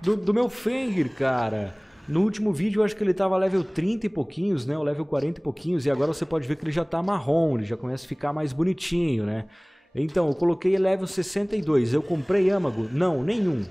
do, do meu Fengir, cara. No último vídeo eu acho que ele tava level 30 e pouquinhos, né? O level 40 e pouquinhos. E agora você pode ver que ele já tá marrom, ele já começa a ficar mais bonitinho, né? Então, eu coloquei level 62. Eu comprei âmago? Não, nenhum.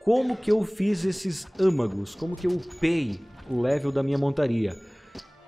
Como que eu fiz esses âmagos? Como que eu upei o level da minha montaria?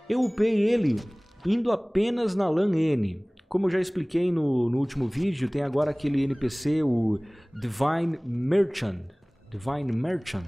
Eu upei ele indo apenas na LAN N. Como eu já expliquei no, no último vídeo, tem agora aquele NPC, o Divine Merchant. Divine Merchant.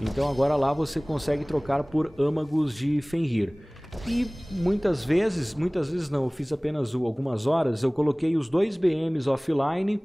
Então agora lá você consegue trocar por âmagos de Fenrir. E muitas vezes, muitas vezes não, eu fiz apenas algumas horas, eu coloquei os dois BMs offline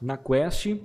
na quest,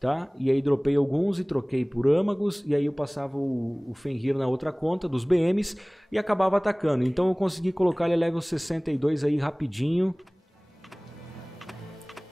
tá? E aí dropei alguns e troquei por âmagos, e aí eu passava o, o Fenrir na outra conta dos BMs e acabava atacando. Então eu consegui colocar ele level 62 aí rapidinho.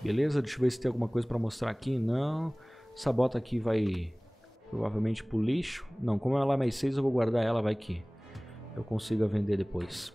Beleza? Deixa eu ver se tem alguma coisa para mostrar aqui. Não. Essa bota aqui vai provavelmente pro lixo. Não, como ela é mais 6, eu vou guardar ela, vai que eu consiga vender depois.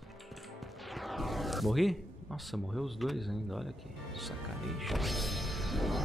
Morri? Nossa, morreu os dois ainda, olha que sacanagem.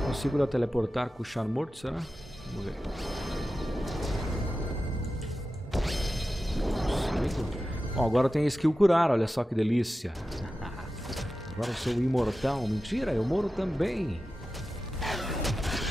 Consigo lá teleportar com o char morto, será? Vamos ver. Bom, agora tem a skill curar, olha só que delícia. Agora eu sou imortal. Mentira, eu moro também.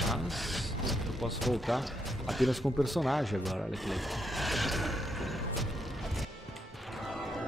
Mas eu posso voltar apenas com o personagem agora, olha que legal.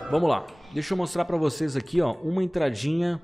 Vamos lá. Deixa eu mostrar pra vocês aqui, ó, uma entradinha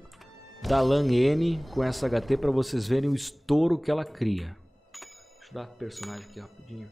da LAN N com essa HT para vocês verem o estouro que ela cria. Deixa eu dar personagem aqui rapidinho.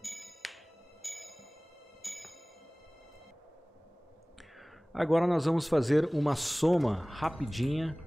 Agora nós vamos fazer uma soma rapidinha.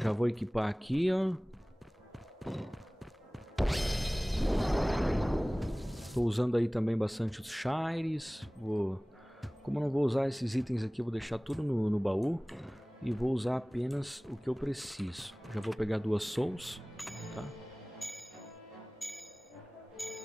Já vou equipar aqui, ó. Estou usando aí também bastante os Shires. Vou... Como eu não vou usar esses itens aqui, eu vou deixar tudo no, no baú. E vou usar apenas o que eu preciso. Já vou pegar duas Souls. Tá?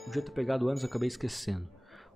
Podia ter pegado antes, acabei esquecendo.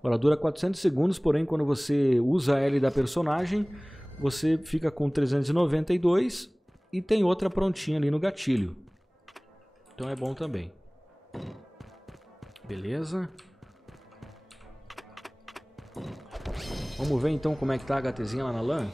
Ela dura 400 segundos, porém quando você usa a L da personagem, você fica com 392 e tem outra prontinha ali no gatilho. Então é bom também. Beleza. Vamos ver então como é que tá a HTzinha lá na LAN.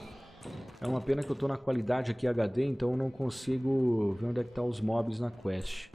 É uma pena que eu tô na qualidade aqui HD, então eu não consigo ver onde é que tá os mobs na quest.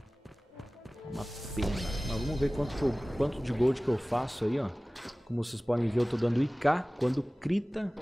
Uma pena. Mas vamos ver quanto, quanto de gold que eu faço aí, ó. Como vocês podem ver, eu estou dando IK quando crita.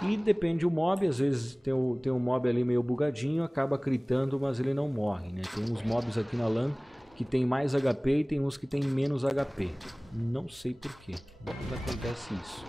E depende do mob, às vezes tem, o, tem um mob ali meio bugadinho, acaba critando, mas ele não morre, né? Tem uns mobs aqui na LAN que tem mais HP e tem uns que tem menos HP. Não sei porquê, mas acontece isso.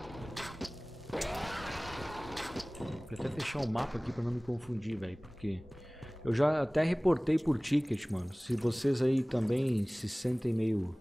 Vou até fechar o mapa aqui para não me confundir, velho, porque... Eu já até reportei por ticket, mano. Se vocês aí também se sentem meio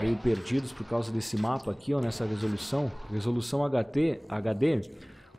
meio perdidos por causa desse mapa aqui, ó, nessa resolução, resolução HT, HD,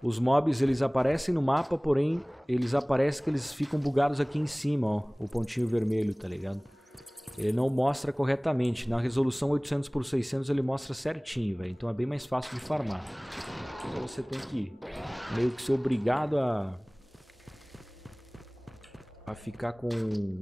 os mobs eles aparecem no mapa, porém eles aparecem que eles ficam bugados aqui em cima, ó, o pontinho vermelho, tá ligado? Ele não mostra corretamente, na resolução 800 por 600 ele mostra certinho, velho, então é bem mais fácil de farmar. Então você tem que meio que ser obrigado a a ficar com,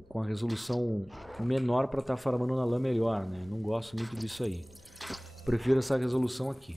com a resolução menor para estar tá farmando na LAN melhor, né? Não gosto muito disso aí. Prefiro essa resolução aqui.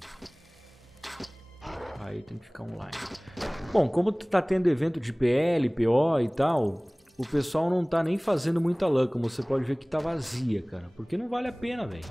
Aí tem que ficar online. Bom, como tá tendo evento de PL, PO e tal, o pessoal não tá nem fazendo muita LAN, como você pode ver que tá vazia, cara. Porque não vale a pena, velho.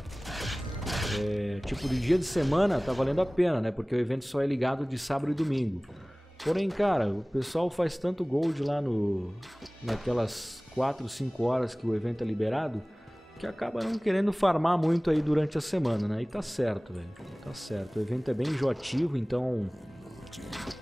É, tipo, de dia de semana tá valendo a pena, né? Porque o evento só é ligado de sábado e domingo. Porém, cara, o pessoal faz tanto gold lá no naquelas 4, 5 horas que o evento é liberado, que acaba não querendo farmar muito aí durante a semana, né? E tá certo, velho. Tá certo. O evento é bem enjoativo, então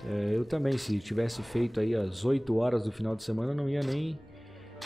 é, eu também, se tivesse feito aí as 8 horas do final de semana, não ia nem,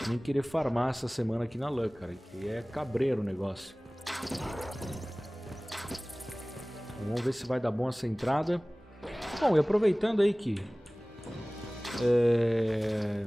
nem querer farmar essa semana aqui na LAN, cara. Que é cabreiro o negócio. Vamos ver se vai dar bom essa entrada. Bom, e aproveitando aí que é,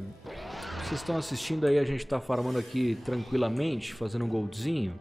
vocês estão assistindo aí, a gente está farmando aqui tranquilamente, fazendo um goldzinho.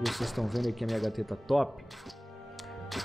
Vocês estão vendo aí que a minha HT tá top.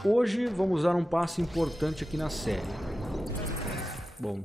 Hoje vamos usar um passo importante aqui na série. Bom,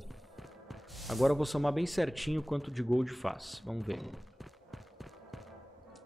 agora eu vou somar bem certinho quanto de gold faz. Vamos ver.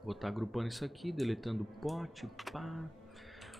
Vou estar tá agrupando isso aqui, deletando o pote, pá.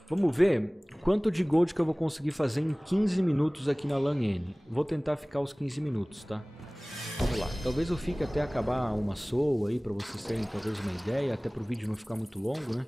Vamos ver quanto de gold que eu vou conseguir fazer em 15 minutos aqui na LAN N. Vou tentar ficar os 15 minutos, tá? Vamos lá. Talvez eu fique até acabar uma soa aí, para vocês terem talvez uma ideia, até para o vídeo não ficar muito longo, né?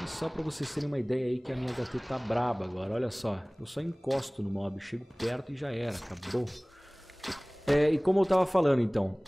Mas só para vocês terem uma ideia aí que a minha HT tá braba agora. Olha só, eu só encosto no mob, chego perto e já era, acabou. É, e como eu tava falando então,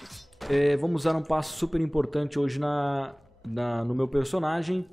é, vamos usar um passo super importante hoje na, na, no meu personagem,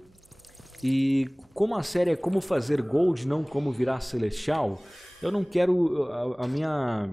e como a série é como fazer gold, não como virar celestial, eu não quero a, a minha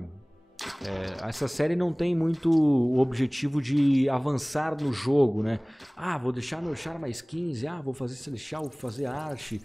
é, essa série não tem muito o objetivo de avançar no jogo, né? Ah, vou deixar meu char mais 15, ah, vou fazer celestial, vou fazer arte.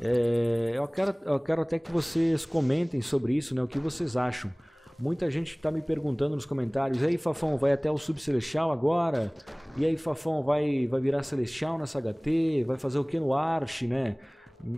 É, eu, quero, eu quero até que vocês comentem sobre isso, né? O que vocês acham. Muita gente está me perguntando nos comentários, e aí Fafão, vai até o Subcelestial agora? E aí Fafão, vai, vai virar Celestial nessa HT? Vai fazer o que no Arch, né?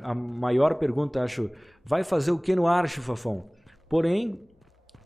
A maior pergunta, acho, vai fazer o que no Arch, Fafão? Porém,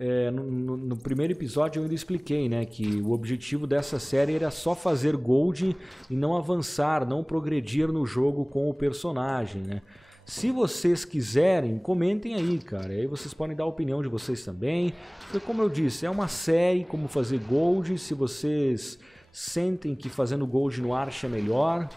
é, no, no, primeiro episódio eu ainda expliquei, né, que o objetivo dessa série era só fazer gold e não avançar, não progredir no jogo com o personagem, né? Se vocês quiserem, comentem aí, cara. Aí vocês podem dar a opinião de vocês também. Porque, como eu disse, é uma série como fazer gold. Se vocês sentem que fazendo gold no Arch é melhor,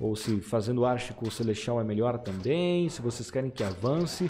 ou se fazendo Arch com o Celestial é melhor também, se vocês querem que avance,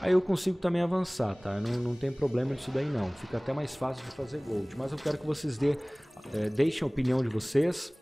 aí eu consigo também avançar, tá? Não, não tem problema disso daí não. Fica até mais fácil de fazer gold. Mas eu quero que vocês dê, é, deixem a opinião de vocês.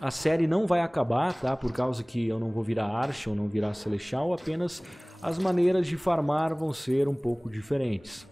A série não vai acabar, tá? Por causa que eu não vou virar Arch ou não virar Celestial, apenas as maneiras de farmar vão ser um pouco diferentes.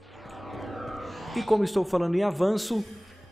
E como estou falando em avanço,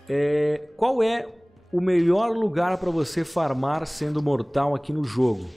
é, qual é o melhor lugar para você farmar sendo mortal aqui no jogo?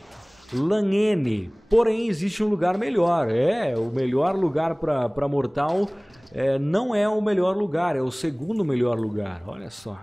Lanene. Porém, existe um lugar melhor. É, o melhor lugar para mortal é, não é o melhor lugar, é o segundo melhor lugar. Olha só.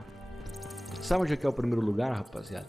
Sabe onde é que é o primeiro lugar, rapaziada?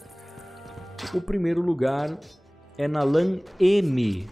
O primeiro lugar é na LAN M,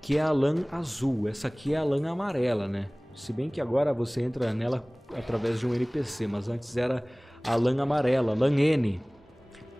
que é a LAN azul. Essa aqui é a LAN amarela, né? Se bem que agora você entra nela através de um NPC, mas antes era a LAN amarela, LAN N.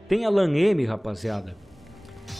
Tem a LAN M, rapaziada,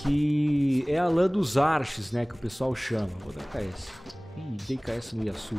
que é a LAN dos arches, né? Que o pessoal chama. Vou dar KS. Ih, dei KS no Yasu.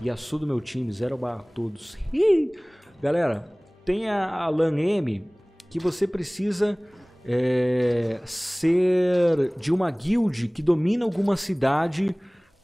Yasu do meu time, 0 barra todos. Ih! Galera, tem a, a LAN M que você precisa é, ser de uma guild que domina alguma cidade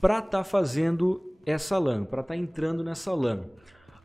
para estar tá fazendo essa LAN, para estar tá entrando nessa LAN.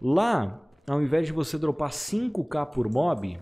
Lá, ao invés de você dropar 5k por mob,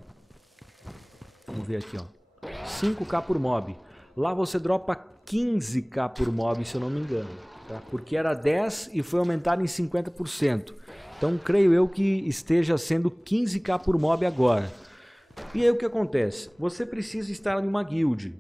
vamos ver aqui, ó, 5k por mob. Lá você dropa 15k por mob, se eu não me engano, tá? porque era 10 e foi aumentado em 50%. Então creio eu que esteja sendo 15k por mob agora. E aí o que acontece? Você precisa estar em uma guild.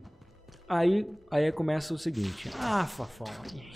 Aí, aí começa o seguinte. Ah, Fafão.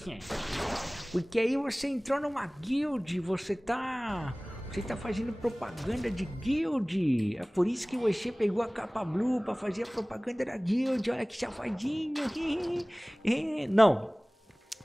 Porque aí você entrou numa guild, você tá... Você tá fazendo propaganda de guild. É por isso que você pegou a capa blue para fazer a propaganda da guild. Olha que safadinho. Não.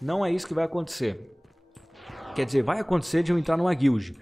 Não é isso que vai acontecer. Quer dizer, vai acontecer de eu entrar numa guild.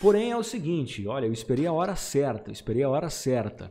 Porém é o seguinte, olha, eu esperei a hora certa, esperei a hora certa.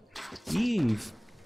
E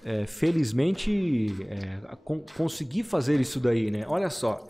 é, felizmente é, con consegui fazer isso daí, né? Olha só,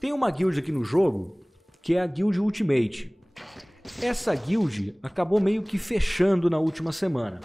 tem uma guild aqui no jogo que é a Guild Ultimate. Essa guild acabou meio que fechando na última semana,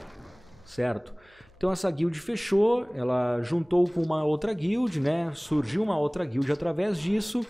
certo? Então essa guild fechou, ela juntou com uma outra guild, né? Surgiu uma outra guild através disso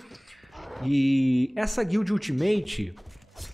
e essa guild Ultimate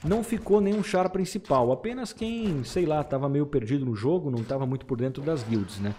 não ficou nenhum char principal, apenas quem, sei lá, estava meio perdido no jogo, não estava muito por dentro das guilds, né?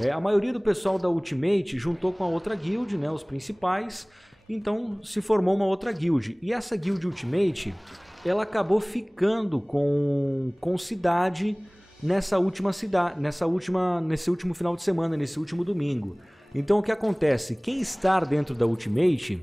É, a maioria do pessoal da Ultimate juntou com a outra guild, né, os principais, então se formou uma outra guild. E essa guild Ultimate, ela acabou ficando com, com cidade nessa última cidade, nessa última, nesse último final de semana, nesse último domingo. Então o que acontece? Quem está dentro da Ultimate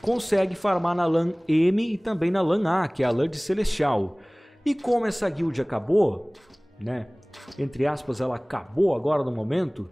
consegue farmar na LAN M e também na LAN A, que é a LAN de Celestial. E como essa guild acabou, né? Entre aspas, ela acabou agora no momento,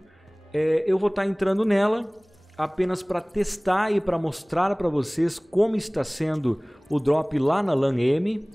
é, eu vou estar tá entrando nela apenas para testar e para mostrar para vocês como está sendo o drop lá na LAN M,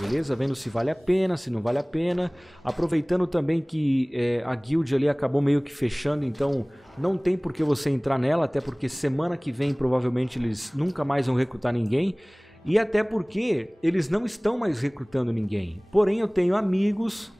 beleza? Vendo se vale a pena, se não vale a pena. Aproveitando também que é, a guild ali acabou meio que fechando, então não tem por que você entrar nela, até porque semana que vem provavelmente eles nunca mais vão recrutar ninguém. E até porque eles não estão mais recrutando ninguém. Porém, eu tenho amigos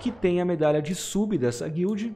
que têm a medalha de sub dessa guild.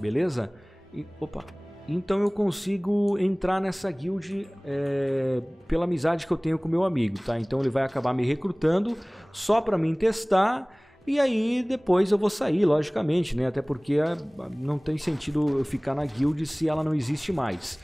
Beleza? E, opa, então eu consigo entrar nessa guild é, pela amizade que eu tenho com meu amigo, tá? Então ele vai acabar me recrutando só para mim testar e aí depois eu vou sair, logicamente, né? Até porque é, não tem sentido eu ficar na guild se ela não existe mais.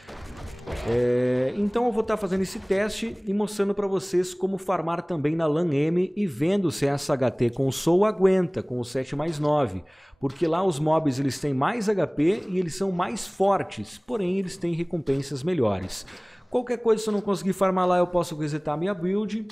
É, então eu vou estar tá fazendo esse teste e mostrando para vocês como farmar também na LAN M e vendo se essa HT com o Soul aguenta com o 7 mais 9. Porque lá os mobs eles têm mais HP e eles são mais fortes, porém eles têm recompensas melhores. Qualquer coisa, se eu não conseguir farmar lá, eu posso resetar minha build,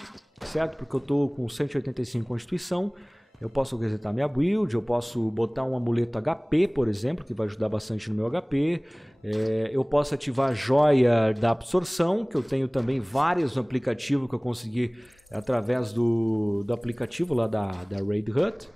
certo? Porque eu estou com 185 Constituição. Eu posso resetar minha build, eu posso botar um amuleto HP, por exemplo, que vai ajudar bastante no meu HP. É, eu posso ativar a joia da absorção, que eu tenho também várias no aplicativo que eu consegui através do, do aplicativo lá da, da Raid Hut.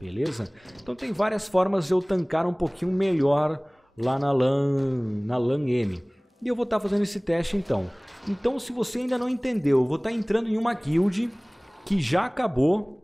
Beleza? Então tem várias formas de eu tancar um pouquinho melhor lá na LAN, na LAN M. E eu vou estar tá fazendo esse teste então. Então, se você ainda não entendeu, eu vou estar tá entrando em uma guild que já acabou,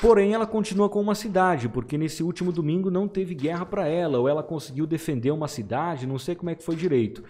porém ela continua com uma cidade, porque nesse último domingo não teve guerra para ela, ou ela conseguiu defender uma cidade, não sei como é que foi direito.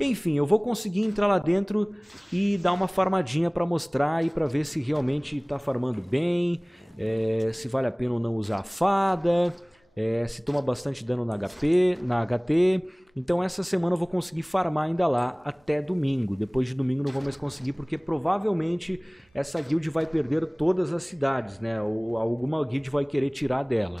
Enfim, eu vou conseguir entrar lá dentro e dar uma farmadinha para mostrar e para ver se realmente está farmando bem, é, se vale a pena ou não usar a fada, é, se toma bastante dano na HP, na HT. Então essa semana eu vou conseguir farmar ainda lá até domingo. Depois de domingo não vou mais conseguir porque provavelmente essa guild vai perder todas as cidades, né? Ou alguma guild vai querer tirar dela,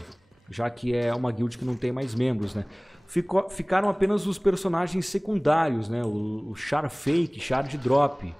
já que é uma guild que não tem mais membros, né? Ficou, ficaram apenas os personagens secundários, né? O, o Char Fake, Char de Drop,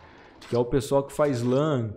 que é o pessoal que faz LAN.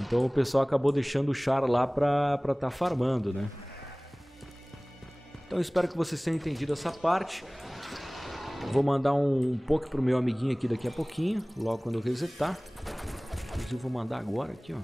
Então o pessoal acabou deixando o Char lá pra estar tá farmando, né? Então espero que vocês tenham entendido essa parte. Vou mandar um, um pouco pro meu amiguinho aqui daqui a pouquinho, logo quando eu resetar. Inclusive vou mandar agora aqui, ó.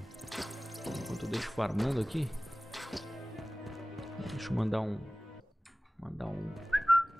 Enquanto eu deixo farmando aqui. Deixa eu mandar um... Mandar um...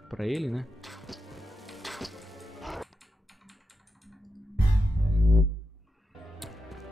Pra ele, né?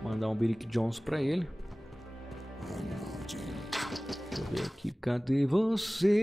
Mandar um Beric Jones pra ele. Deixa eu ver aqui. Cadê você?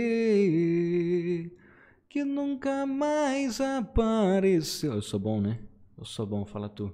Que nunca mais apareceu. Eu sou bom, né? Eu sou bom, fala tu.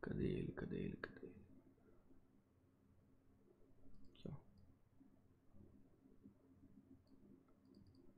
Cadê ele? Cadê ele? Cadê ele? Aqui, ó.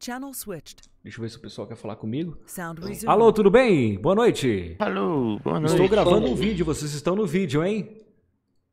Channel switched. Deixa eu ver se o pessoal quer falar comigo. Alô, tudo bem? Boa noite. Alô, boa noite. Estou gravando um vídeo, vocês estão no vídeo, hein?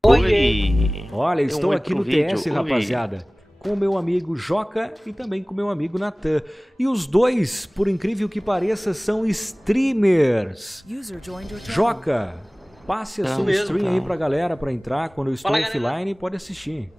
Oi! Olha, estou aqui no TS, Oi. rapaziada. Com o meu amigo Joca e também com o meu amigo Natan. E os dois, por incrível que pareça, são streamers. Joca, passe a sua mesmo, stream aí pra galera pra entrar. Quando eu estou Fala, offline, galera. pode assistir.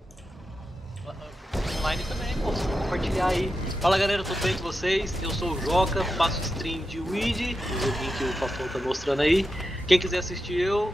Online também, pô, compartilhar aí. Fala galera, tudo bem com vocês? Eu sou o Joca, faço stream de Weed, o joguinho que o Fafão tá mostrando aí. Quem quiser assistir eu,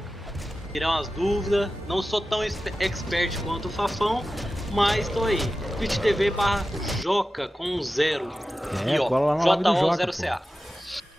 tirar umas dúvidas. Não sou tão expert quanto o Fafão, mas tô aí. Twitch TV barra Joca com zero. É, e, ó, J10CA.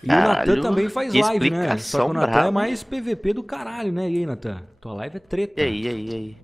E o Natan também faz live, né? Só que o Natan é mais PVP do caralho, né? E aí, Natan? Tua live é treta. E aí, e aí, e aí?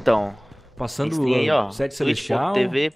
Então. Passando o set celestial. TV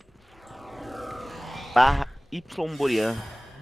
barra Y Borian.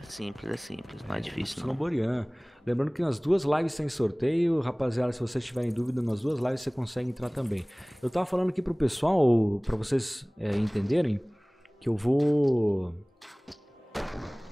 Simples, é simples, não é, é difícil. Y Borian. Lembrando que nas duas lives tem sorteio, rapaziada, se vocês tiverem dúvida, nas duas lives você consegue entrar também. Eu tava falando aqui pro pessoal, para vocês é, entenderem, que eu vou...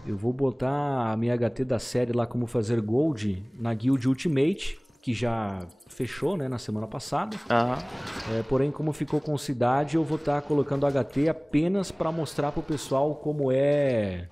Eu vou botar a minha HT da série lá como fazer gold na guild Ultimate, que já fechou né, na semana passada. Uhum. É, porém, como ficou com cidade, eu vou estar tá colocando HT apenas para mostrar pro pessoal como é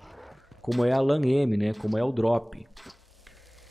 como é a LAN M, né? Como é o drop.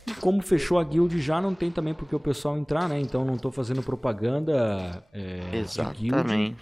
E como fechou a guild já, não tem também porque o pessoal entrar, né? Então não tô fazendo propaganda é, Exatamente. Guild,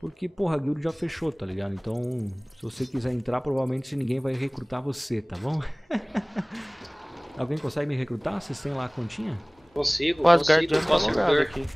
porque, porra, a guild já fechou, tá ligado? Então, se você quiser entrar, provavelmente ninguém vai recrutar você, tá bom? Alguém consegue me recrutar? Vocês têm lá a continha? Consigo, Asgard consigo, tá posso tá aqui.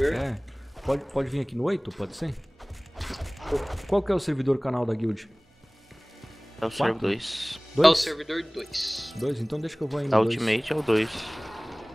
É, pode, pode vir aqui no 8, pode ser? Qual que é o servidor canal da guild? É o servidor 2. É o servidor 2. 2, então deixa que eu vou aí no Ultimate é o 2.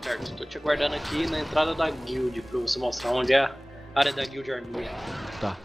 Certo, tô te aguardando aqui na entrada da guild pra você mostrar onde é a área da guild arminha. Tá.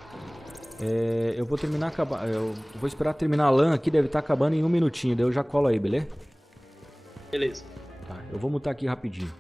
É, eu vou terminar acabar. Eu vou esperar terminar a LAN aqui, deve estar tá acabando em um minutinho, daí eu já colo aí, beleza? Beleza. Tá, eu vou mutar aqui rapidinho.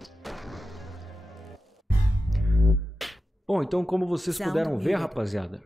Bom, então como vocês puderam ver, rapaziada,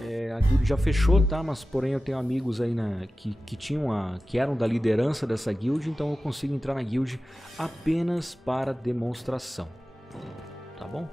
é, a guild já fechou, tá? Mas porém eu tenho amigos aí na, que, que tinham a, que eram da liderança dessa guild, então eu consigo entrar na guild apenas para demonstração. Tá bom?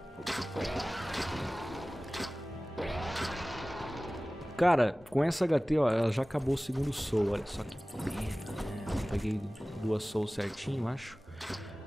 Cara, com essa HT, ó, ela já acabou o segundo soul, olha só que pena, né? Peguei duas souls certinho, acho.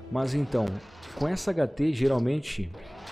Mas então, com essa HT, geralmente,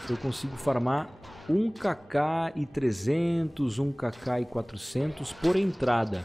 eu consigo farmar 1kk e 300, 1kk e 400 por entrada.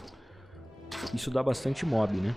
Isso dá bastante mob, né?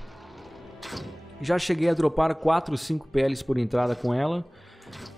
Já cheguei a dropar 4, 5 PLs por entrada com ela.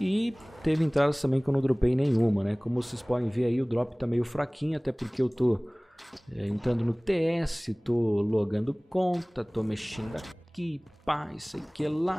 E teve entradas também que eu não dropei nenhuma, né? Como vocês podem ver aí, o drop tá meio fraquinho, até porque eu tô é, entrando no TS, tô logando conta, tô mexendo aqui, pá, isso aqui lá.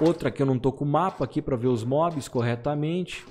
Outra que eu não tô com o mapa aqui para ver os mobs corretamente.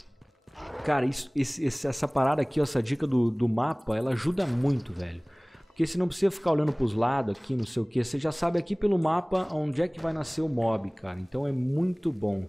Cara, isso, esse, essa parada aqui, essa dica do, do mapa, ela ajuda muito, velho. Porque você não precisa ficar olhando pros lados aqui, não sei o que. Você já sabe aqui pelo mapa onde é que vai nascer o mob, cara. Então é muito bom.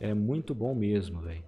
É muito bom mesmo, velho.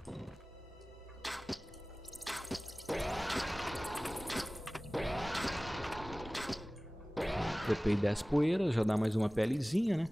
Dropei 10 poeiras, já dá mais uma pelezinha, né?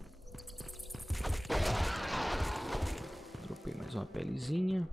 Dropei mais uma pelezinha.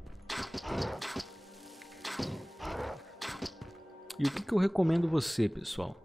E o que, que eu recomendo você, pessoal?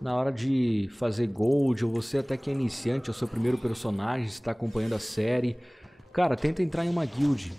Na hora de fazer gold, ou você até que é iniciante, é o seu primeiro personagem, está acompanhando a série, cara, tenta entrar em uma guild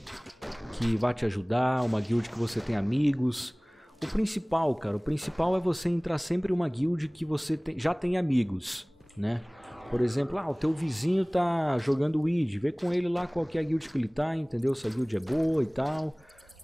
que vai te ajudar, uma guild que você tem amigos. O principal, cara, o principal é você entrar sempre em uma guild que você já tem amigos, né? Por exemplo, ah, o teu vizinho tá jogando Weed, vê com ele lá qual que é a guild que ele tá, entendeu? Se a guild é boa e tal.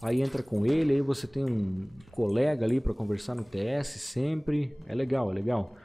Aí entra com ele, aí você tem um colega ali para conversar no TS sempre. É legal, é legal.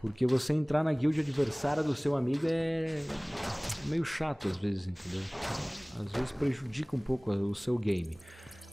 Porque você entrar na guild adversária do seu amigo é meio chato às vezes, entendeu? Às vezes prejudica um pouco o seu game.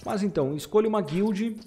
Mas então, escolha uma guild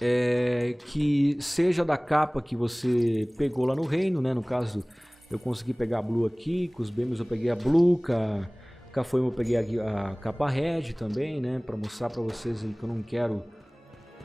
é, que seja da capa que você pegou lá no reino, né? No caso, eu consegui pegar a Blue aqui, com os BMs eu peguei a Blue, com a Cafoimo eu peguei a, a capa red também, né? Pra mostrar pra vocês aí que eu não quero...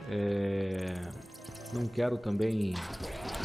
É, não quero também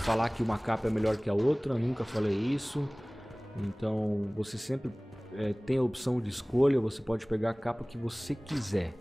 falar que uma capa é melhor que a outra, nunca falei isso. Então você sempre é, tem a opção de escolha, você pode pegar a capa que você quiser.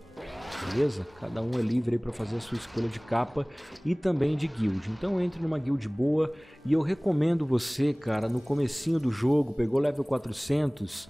Beleza? Cada um é livre para fazer a sua escolha de capa e também de guild. Então entre numa guild boa e eu recomendo você, cara, no comecinho do jogo, pegou level 400,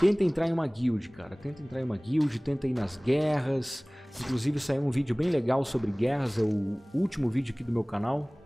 Tenta entrar em uma guild, cara. Tenta entrar em uma guild, tenta ir nas guerras. Inclusive saiu um vídeo bem legal sobre guerras, é o último vídeo aqui do meu canal,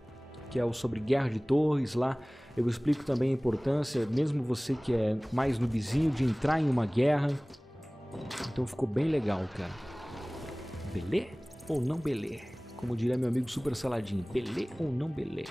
que é o sobre guerra de torres lá. Eu explico também a importância, mesmo você que é mais noobzinho, de entrar em uma guerra. Então ficou bem legal, cara. Belê ou não belê? Como diria meu amigo Super Saladinho, belê ou não belê?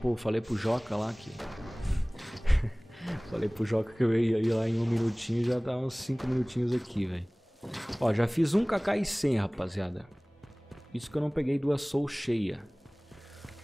Pô, falei pro Joca lá que. falei pro Joca que eu ia ir lá em um minutinho já dá uns 5 minutinhos aqui, velho. Ó, já fiz um kk e 100, rapaziada. Isso que eu não peguei duas soul cheia.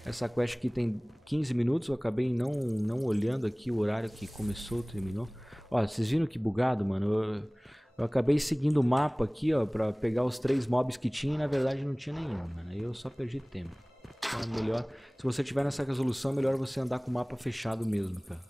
Essa quest aqui tem 15 minutos, eu acabei não, não olhando aqui o horário que começou, terminou. Ó, vocês viram que bugado, mano? Eu, eu acabei seguindo o mapa aqui, ó, pra pegar os três mobs que tinha e na verdade não tinha nenhum, mano. Aí eu só perdi tempo. Então é melhor, se você tiver nessa resolução, melhor você andar com o mapa fechado mesmo, cara.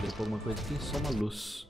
Tem alguma coisa aqui? Só uma luz.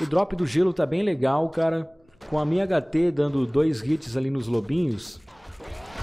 O drop do gelo tá bem legal, cara. Com a minha HT dando dois hits ali nos lobinhos.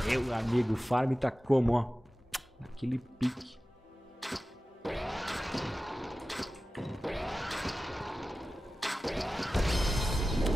Meu amigo, o farm tá como, ó. Naquele pique.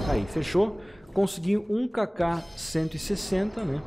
Aí, fechou. Consegui um KK 160, né?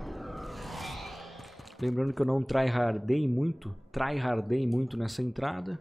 Lembrando que eu não tryhardei muito, tryhardei muito nessa entrada,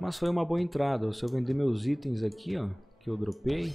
mas foi uma boa entrada. Se eu vender meus itens aqui, ó, que eu dropei,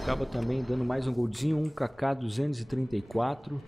acaba também dando mais um goldzinho, 1kk 234,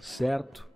certo?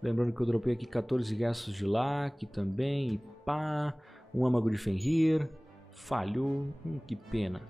Lembrando que eu dropei aqui 14 gastos de lac também, e pá, um âmago de Fenrir, falhou, hum, que pena.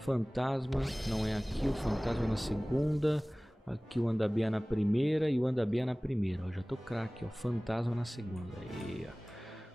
Fantasma não é aqui, o fantasma é na segunda. Aqui o Andabia na primeira e o Andabia na primeira. Ó, já tô craque, ó. Fantasma na segunda. Aí,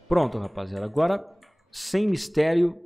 Pronto, rapaziada. Agora, sem mistério,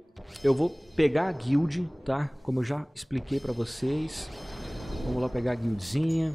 eu vou pegar a guild, tá? Como eu já expliquei pra vocês. Vamos lá pegar a guildzinha.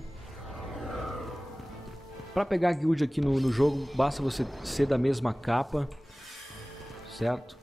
Pra pegar a guild aqui no, no jogo, basta você ser da mesma capa. Certo?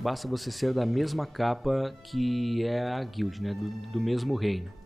Basta você ser da mesma capa que é a guild, né? Do, do mesmo reino.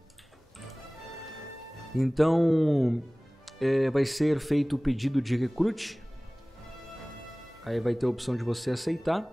Então, é, vai ser feito o pedido de recrute. Aí vai ter a opção de você aceitar.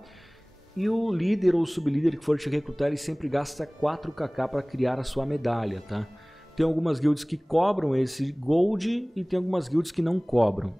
E o líder ou sublíder que for te recrutar, ele sempre gasta 4kk para criar a sua medalha, tá? Tem algumas guilds que cobram esse gold e tem algumas guilds que não cobram.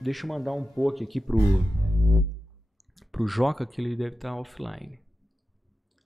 Deixa eu mandar um poke aqui pro pro Joca que ele deve estar offline.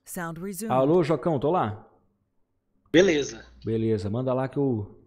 Sound resumed. Alô, Jocão, tô lá? Beleza. Beleza, manda lá que eu.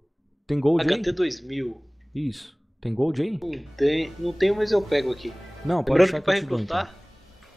Tem gold aí? HT 2000. Isso. Tem gold aí? Não tem, não tenho, mas eu pego aqui. Não, pode Lembrando deixar que pra então. recrutar,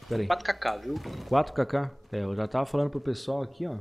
Pera aí. 4kk, viu? 4kk? É, eu já tava falando pro pessoal aqui, ó.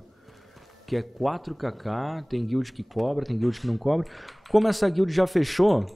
Que é 4kk, tem guild que cobra, tem guild que não cobra. Como essa guild já fechou,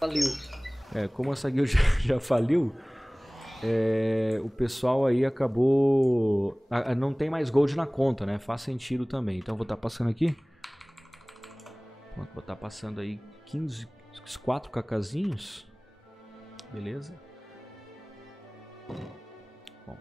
Valeu. é, como essa guild já, já faliu, é, o pessoal aí acabou. a- a- não tem mais gold na conta, né? Faz sentido também. Então eu vou estar passando aqui. Vou estar passando aí 15, 4 kzinhos. Beleza? Bom,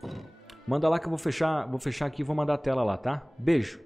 manda lá que eu vou fechar, vou fechar aqui e vou mandar a tela lá, tá? Beijo.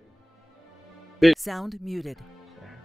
Sound muted.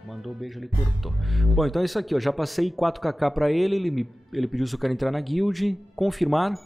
Mandou o beijo ali, cortou. Bom, então é isso aqui, ó. Já passei 4kk pra ele, ele, me, ele pediu se eu quero entrar na guild. Confirmar.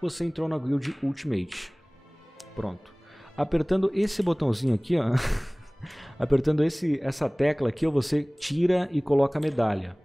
Você entrou na guild Ultimate. Pronto. Apertando esse botãozinho aqui, ó. apertando esse, essa tecla aqui, você tira e coloca a medalha.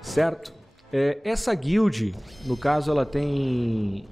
Certo? É, essa guild, no caso, ela tem,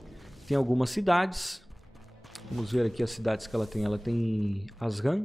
tem algumas cidades. Vamos ver aqui as cidades que ela tem. Ela tem Asran.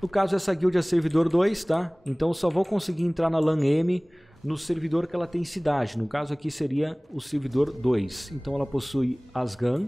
No caso, essa guild é servidor 2, tá? Então só vou conseguir entrar na LAN M no servidor que ela tem cidade. No caso aqui seria o servidor 2. Então ela possui Asgan.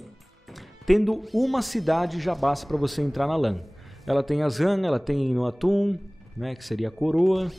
Tendo uma cidade já basta para você entrar na LAN. Ela tem Asgan, ela tem no Atum, né, que seria a coroa.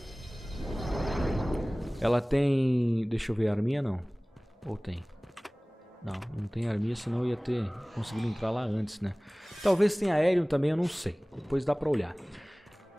Ela tem, deixa eu ver, arminha não. Ou tem? Não, não tem arminha, senão eu ia ter conseguido entrar lá antes, né? Talvez tenha aéreo também, eu não sei. Depois dá pra olhar.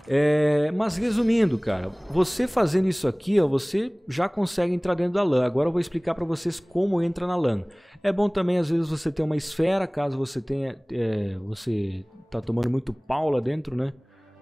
É, mas resumindo, cara, você fazendo isso aqui, ó, você já consegue entrar dentro da LAN. Agora eu vou explicar para vocês como entra na LAN. É bom também às vezes você ter uma esfera, caso você tenha, é, você tá tomando muito pau lá dentro, né?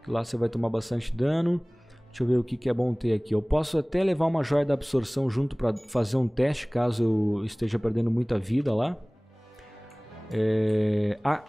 Lá você vai tomar bastante dano. Deixa eu ver o que, que é bom ter aqui. Eu posso até levar uma joia da absorção junto para fazer um teste, caso eu esteja perdendo muita vida lá. É, a-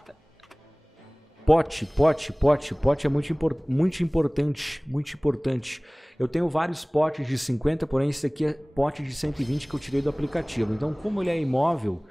Pote, pote, pote, pote é muito, impor- muito importante, muito importante. Eu tenho vários potes de 50, porém esse aqui é pote de 120 que eu tirei do aplicativo. Então, como ele é imóvel,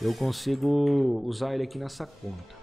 eu consigo usar ele aqui nessa conta.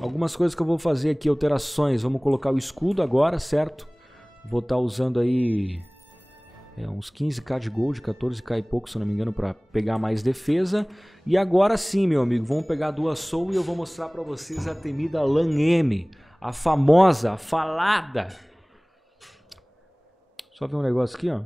Algumas coisas que eu vou fazer aqui, alterações. Vamos colocar o escudo agora, certo? Vou estar usando aí é, uns 15k de gold, 14k e pouco, se eu não me engano, para pegar mais defesa. E agora sim, meu amigo, vamos pegar duas soul e eu vou mostrar para vocês a temida LAN M, a famosa, a falada. Só ver um negócio aqui, ó.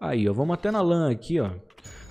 Aí, ó, vamos até na LAN aqui, ó.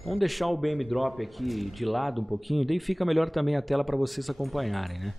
Vamos deixar o BM Drop aqui de lado um pouquinho, daí fica melhor também a tela para vocês acompanharem, né?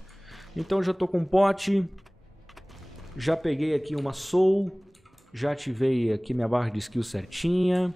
Então já tô com pote, já peguei aqui uma soul, já ativei aqui minha barra de skill certinha.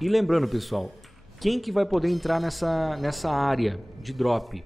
E lembrando, pessoal, quem que vai poder entrar nessa, nessa área de drop?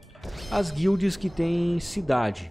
As guilds que tem cidade.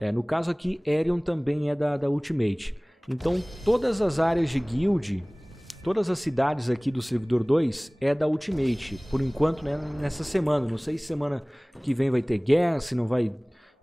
É, no caso aqui, Aerion também é da, da Ultimate. Então, todas as áreas de guild, todas as cidades aqui do servidor 2 é da Ultimate. Por enquanto, né, nessa semana. Não sei se semana que vem vai ter guerra, se não vai...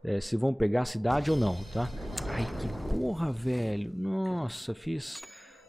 é, se vão pegar a cidade ou não, tá? Ai, que porra, velho. Nossa, fiz...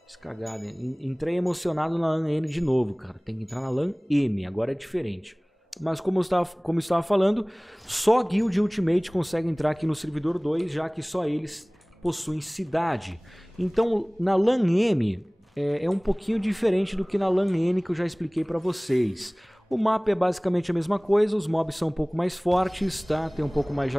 Fiz cagada. En- Entrei emocionado na LAN N de novo, cara. Tem que entrar na LAN M, agora é diferente. Mas como eu estava, como eu estava falando, só Guild Ultimate consegue entrar aqui no servidor 2, já que só eles possuem cidade. Então, na LAN M é, é um pouquinho diferente do que na LAN N que eu já expliquei para vocês. O mapa é basicamente a mesma coisa, os mobs são um pouco mais fortes, tá? Tem um pouco mais de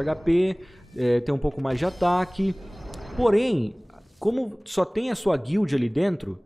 HP, é, tem um pouco mais de ataque. Porém, como só tem a sua guild ali dentro,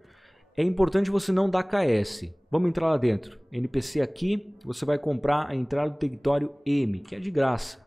é importante você não dar KS. Vamos entrar lá dentro. NPC aqui, você vai comprar a entrada do território M, que é de graça.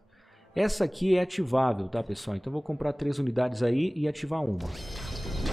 Essa aqui é ativável, tá pessoal? Então vou comprar três unidades aí e ativar uma.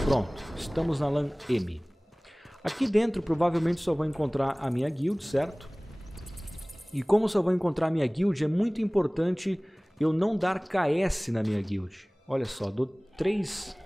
Pronto, estamos na LAN M. Aqui dentro provavelmente só vou encontrar a minha guild, certo? E como só vou encontrar minha guild, é muito importante eu não dar KS na minha guild. Olha só, dou 3...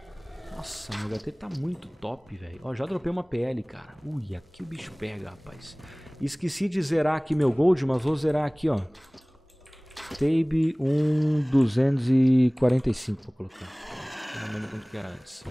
Nossa, meu HT tá muito top, velho. Ó, já dropei uma PL, cara. Ui, aqui o bicho pega, rapaz. Esqueci de zerar aqui meu gold, mas vou zerar aqui, ó. Tabe 1,245 vou colocar. Não lembro quanto que era antes.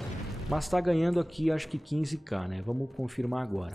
Mas tá ganhando aqui, acho que 15k, né? Vamos confirmar agora.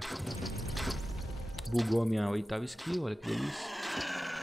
Bugou a minha oitava skill, olha que delícia.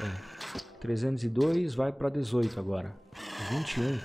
É. 302, vai pra 18 agora. 21.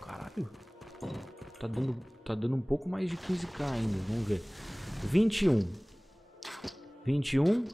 Caralho. Tá dando, tá dando um pouco mais de 15k ainda, vamos ver. 21. 21.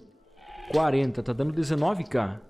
40, tá dando 19k.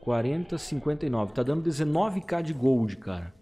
40, 59. Tá dando 19k de gold, cara.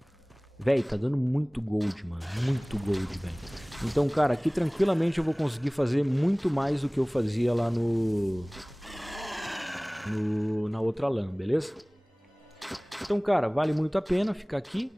Véi, tá dando muito gold, mano. Muito gold, velho. Então, cara, aqui tranquilamente eu vou conseguir fazer muito mais do que eu fazia lá no... no na outra LAN, beleza? Então, cara, vale muito a pena ficar aqui.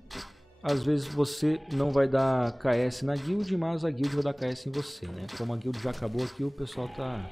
Às vezes você não vai dar KS na guild, mas a guild vai dar KS em você, né? Como a guild já acabou aqui, o pessoal tá,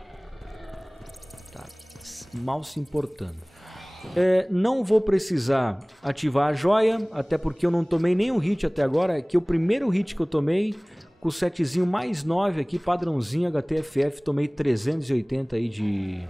tá mal se importando. É, não vou precisar ativar a joia, até porque eu não tomei nenhum hit até agora, que o primeiro hit que eu tomei, com o setzinho mais 9 aqui, padrãozinho HTFF, tomei 380 aí de,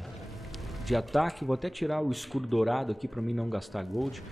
de ataque. Vou até tirar o escudo dourado aqui para mim não gastar gold.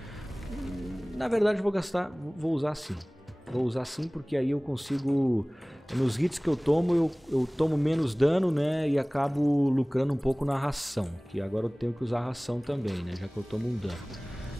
Na verdade, vou gastar, vou usar sim. Vou usar sim porque aí eu consigo, nos hits que eu tomo, eu, eu tomo menos dano, né? E acabo lucrando um pouco na ração. Que agora eu tenho que usar ração também, né? Já que eu tomo um dano.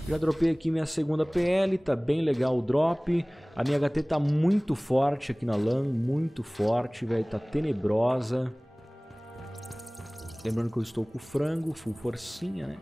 Já dropei aqui minha segunda PL, tá bem legal o drop. A minha HT tá muito forte aqui na LAN, muito forte, velho, tá tenebrosa. Lembrando que eu estou com frango, full forcinha, né?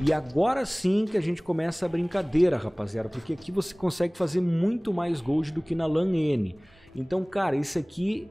E agora sim que a gente começa a brincadeira, rapaziada, porque aqui você consegue fazer muito mais gold do que na LAN N. Então, cara, isso aqui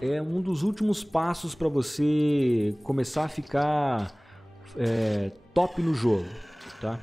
é um dos últimos passos para você começar a ficar é, top no jogo, tá?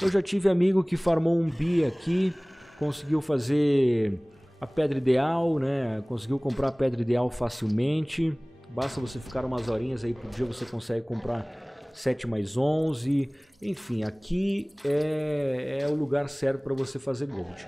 Eu já tive amigo que farmou um bi aqui, conseguiu fazer a pedra ideal, né? Conseguiu comprar a pedra ideal facilmente. Basta você ficar umas horinhas aí por dia, você consegue comprar 7 mais 11. Enfim, aqui é, é o lugar certo para você fazer gold.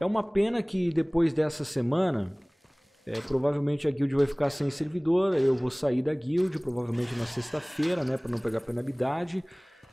É uma pena que depois dessa semana, é, provavelmente a guild vai ficar sem servidor. Eu vou sair da guild, provavelmente na sexta-feira, né, para não pegar penalidade.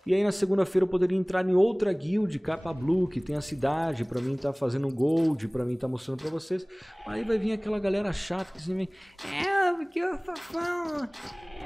E aí na segunda-feira eu poderia entrar em outra guild, capa blue, que tem a cidade, pra mim tá fazendo gold, pra mim tá mostrando pra vocês. Aí vai vir aquela galera chata que assim vem, é, porque o Fafão,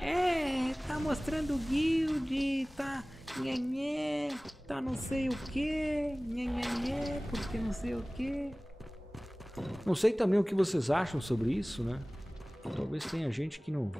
é, tá mostrando guild, tá, nhenhê, tá não sei o que, nhenhê, porque não sei o que. Não sei também o que vocês acham sobre isso, né? Talvez tenha gente que não,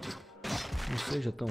não seja tão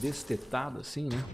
destetado assim, né?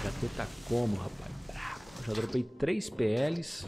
HT tá como, rapaz? Bravo. Já dropei 3 PLs.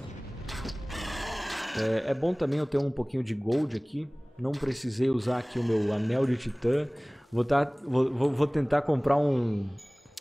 É, é, bom também eu ter um pouquinho de gold aqui. Não precisei usar aqui o meu anel de titã. Vou, tá, vou, vou tentar comprar um,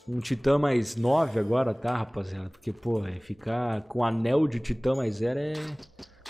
um titã mais 9 agora, tá, rapaziada? Porque, pô, é, ficar com anel de titã mais 0 é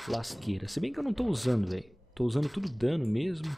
lasqueira. Se bem que eu não tô usando, velho. Tô usando tudo dano mesmo.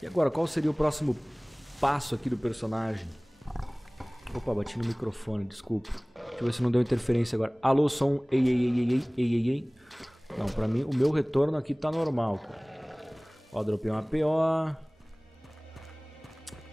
E agora, qual seria o próximo passo aqui do personagem? Opa, bati no microfone, desculpa. Deixa eu ver se não deu interferência agora. Alô, som. Ei, ei, ei, ei, ei, ei, ei. Não, pra mim, o meu retorno aqui tá normal, cara. Ó, dropei uma PO.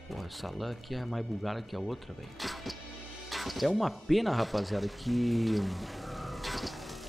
Porra, essa LAN aqui é mais bugada que a outra, velho. É uma pena, rapaziada, que...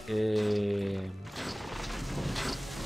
É...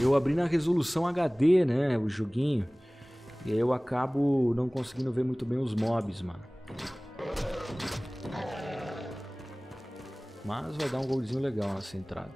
Eu abri na resolução HD, né, o joguinho. E aí eu acabo não conseguindo ver muito bem os mobs, mano. Mas vai dar um goldzinho legal nessa entrada.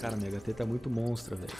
Cara, minha HT tá muito monstra, velho.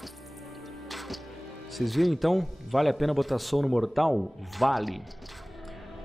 Vocês viram então? Vale a pena botar soul no mortal? Vale.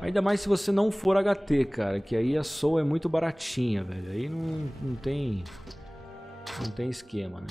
Ainda mais se você não for HT, cara. Que aí a soul é muito baratinha, velho. Aí não, não tem... Não tem esquema, né?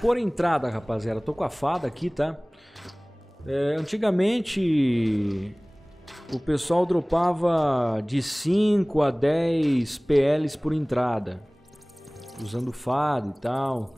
Por entrada, rapaziada, tô com a fada aqui, tá? É, antigamente o pessoal dropava de 5 a 10 PLs por entrada, usando fada e tal.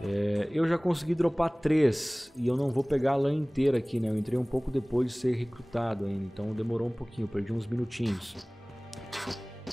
É, eu já consegui dropar 3 e eu não vou pegar a LAN inteira aqui, né? Eu entrei um pouco depois de ser recrutado ainda, então demorou um pouquinho, perdi uns minutinhos.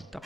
Tá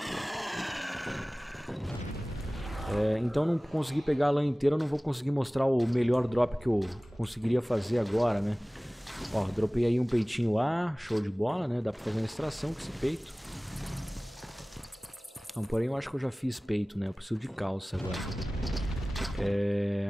É, então não consegui pegar a lã inteira, não vou conseguir mostrar o melhor drop que eu conseguiria fazer agora, né? Ó, dropei aí um peitinho A, show de bola, né? Dá pra fazer uma extração com esse peito. Não, porém eu acho que eu já fiz peito, né? Eu preciso de calça agora. É...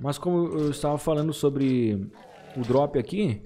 Mas como eu estava falando sobre o drop aqui,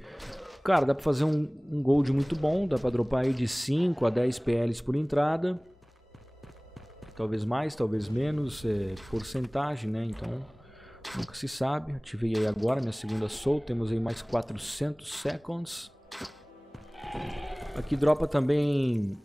cara, dá pra fazer um, um gold muito bom, dá pra dropar aí de 5 a 10 PLs por entrada. Talvez mais, talvez menos, é, porcentagem, né? Então, nunca se sabe. Ativei aí agora minha segunda soul, temos aí mais 400 seconds. Aqui dropa também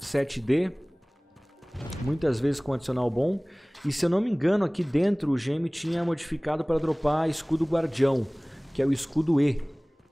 7D, muitas vezes com adicional bom. E se eu não me engano, aqui dentro o GM tinha modificado para dropar escudo guardião, que é o escudo E.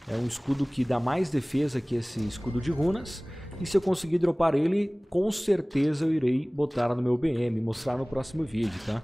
É um escudo que dá mais defesa que esse escudo de runas. E se eu conseguir dropar ele, com certeza eu irei botar no meu BM, mostrar no próximo vídeo, tá?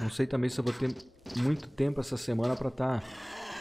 Não sei também se eu vou ter muito tempo essa semana para estar tá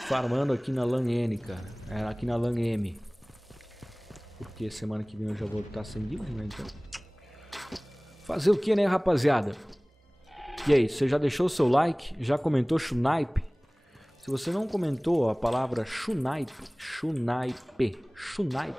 farmando aqui na LAN N, cara. É, aqui na LAN M. Porque semana que vem eu já vou estar tá sem guild, né? Então... Fazer o que, né, rapaziada? E aí, você já deixou o seu like? Já comentou Shunaip? Se você não comentou a palavra Shunaip, Shunaip, Shunaip,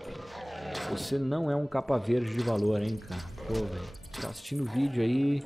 você não é um capa verde de valor, hein, cara? Pô, velho, tá assistindo o vídeo aí,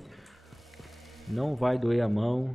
não vai doer a mão.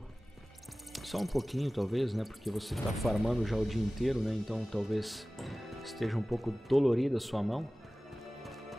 Só um pouquinho, talvez, né? Porque você tá farmando já o dia inteiro, né? Então talvez esteja um pouco dolorida a sua mão.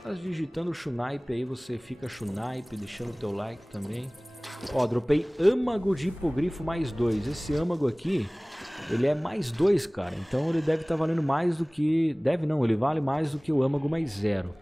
Mas digitando Shunaip aí, você fica Shunaip, deixando o teu like também. Ó, dropei âmago de hipogrifo mais dois. Esse âmago aqui, ele é mais dois, cara. Então ele deve estar tá valendo mais do que... Deve não, ele vale mais do que o âmago mais zero.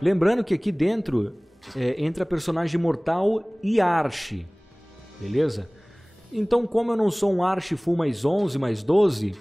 Lembrando que aqui dentro é, entra personagem mortal e arche. Beleza? Então como eu não sou um arche full mais 11 mais 12,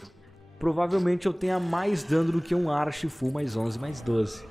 provavelmente eu tenha mais dano do que um arche full mais 11 mais 12.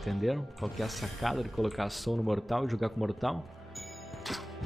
Entenderam? Qual que é a sacada de colocar ação no mortal e jogar com mortal?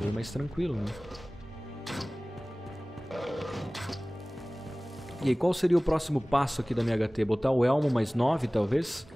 Bem mais tranquilo, né? E aí, qual seria o próximo passo aqui da minha HT? Botar o Elmo mais 9, talvez?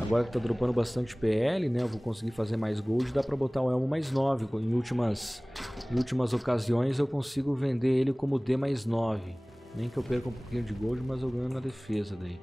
Agora que tá dropando bastante PL, né? Eu vou conseguir fazer mais gold, dá pra botar o Elmo mais 9. Em últimas, em últimas ocasiões eu consigo vender ele como D mais 9. Nem que eu perca um pouquinho de gold, mas eu ganho na defesa daí.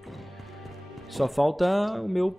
Só falta o meu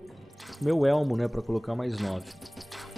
meu elmo, né, para colocar mais 9.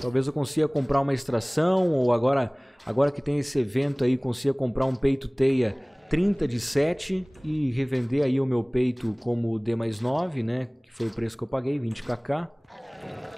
Talvez eu consiga comprar uma extração ou agora, agora que tem esse evento aí, consiga comprar um peito teia 30 de 7 e revender aí o meu peito como D mais 9, né, que foi o preço que eu paguei, 20kk.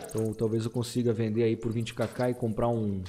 Então talvez eu consiga vender aí por 20kk e comprar um,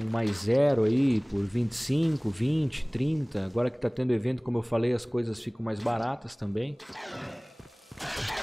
um mais zero aí por 25, 20, 30. Agora que está tendo evento, como eu falei, as coisas ficam mais baratas também.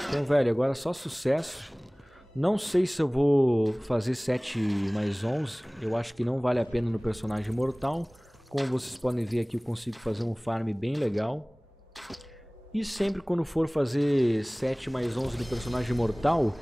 Então, velho, agora só sucesso. Não sei se eu vou fazer 7 mais 11. Eu acho que não vale a pena no personagem mortal. Como vocês podem ver aqui, eu consigo fazer um farm bem legal. E sempre quando for fazer 7 mais 11 no personagem mortal,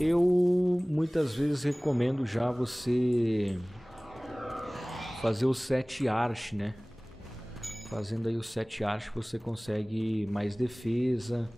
eu muitas vezes recomendo já você fazer o 7 Arch, né? Fazendo aí o 7 Arch você consegue mais defesa,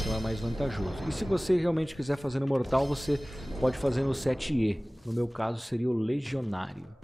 então é mais vantajoso. E se você realmente quiser fazer no Mortal, você pode fazer no 7E. No meu caso seria o Legionário.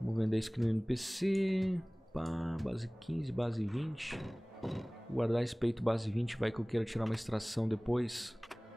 Vamos vender isso aqui no NPC. Pá, base 15, base 20. Vou guardar esse peito base 20, vai que eu queira tirar uma extração depois.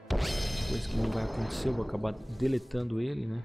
Coisa que não vai acontecer, eu vou acabar deletando ele, né?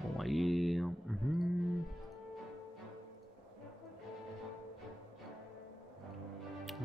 Bom, aí... Uhum.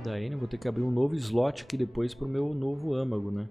Daí, né, vou ter que abrir um novo slot aqui depois para o meu novo âmago, né?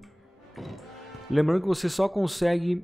Lembrando que você só consegue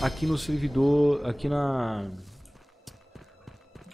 aqui no servidor, aqui na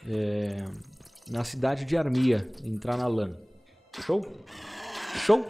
é, na cidade de Armia, entrar na LAN. Show? Show?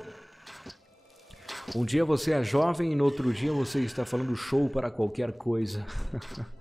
Um dia você é jovem e no outro dia você está falando show para qualquer coisa.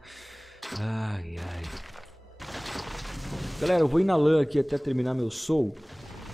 ai, ai. Galera, eu vou ir na LAN aqui até terminar meu soul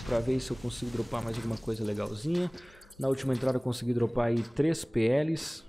para ver se eu consigo dropar mais alguma coisa legalzinha. Na última entrada eu consegui dropar aí 3 PLs.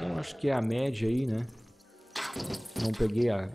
Eu acho que é a média aí, né? Não peguei a,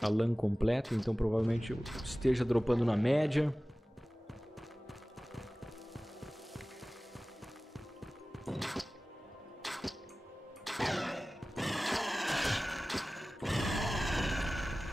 a LAN completa, então provavelmente eu esteja dropando na média.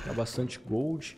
Dá bastante gold.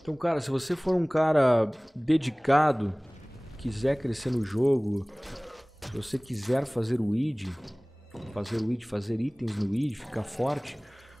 Então, cara, se você for um cara dedicado quiser crescer no jogo, se você quiser fazer o id, fazer o id, fazer itens no id, ficar forte,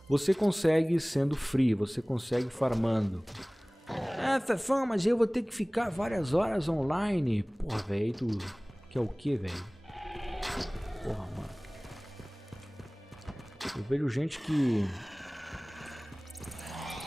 você consegue sendo free, você consegue farmando. Ah, Fefão, mas eu vou ter que ficar várias horas online. Porra, velho, tu quer o que, velho? Porra, mano. Eu vejo gente que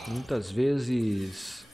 muitas vezes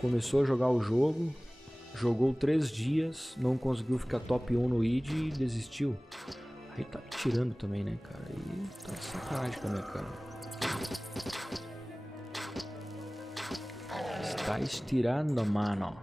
começou a jogar o jogo, jogou três dias, não conseguiu ficar top 1 no id e desistiu. Aí tá me tirando também, né, cara? Aí tá de sacanagem com a minha cara. Está estirando, mano.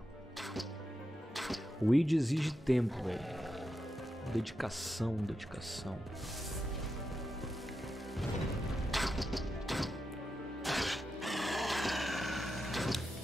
O id exige tempo, velho. Dedicação, dedicação.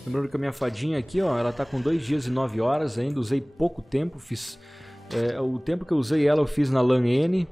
Lembrando que a minha fadinha aqui, ó, ela tá com 2 dias e 9 horas ainda, usei pouco tempo, fiz... É, o tempo que eu usei ela eu fiz na LAN N,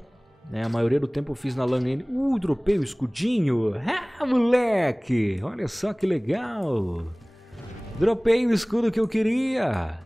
né, a maioria do tempo eu fiz na LAN N. Uh, dropei o escudinho! Ah, moleque! Olha só que legal! Dropei o escudo que eu queria!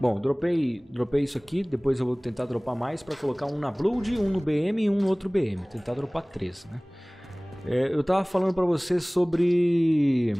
Bom, dropei, dropei isso aqui, depois eu vou tentar dropar mais para colocar um na Blood, um no BM e um no outro BM. Tentar dropar três, né? É, eu tava falando para você sobre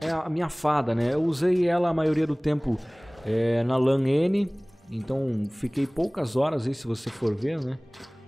é, a minha fada, né? Eu usei ela a maioria do tempo é, na LAN N, então fiquei poucas horas aí se você for ver, né?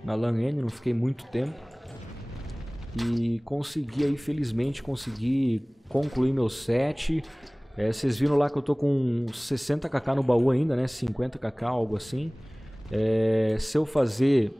Na LAN N, não fiquei muito tempo. E consegui aí, felizmente, consegui concluir meu set. É, vocês viram lá que eu tô com 60kk no baú ainda, né? 50kk, algo assim. É, se eu fazer,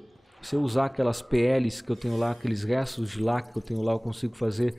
se eu usar aquelas PLs que eu tenho lá, aqueles restos de lá que eu tenho lá, eu consigo fazer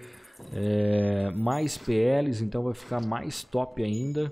é, mais PLs, então vai ficar mais top ainda.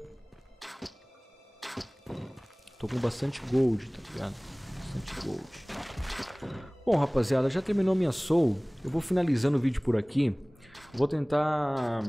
Tô com bastante gold, tá ligado? Bastante gold. Bom, rapaziada, já terminou minha soul. Eu vou finalizando o vídeo por aqui. Vou tentar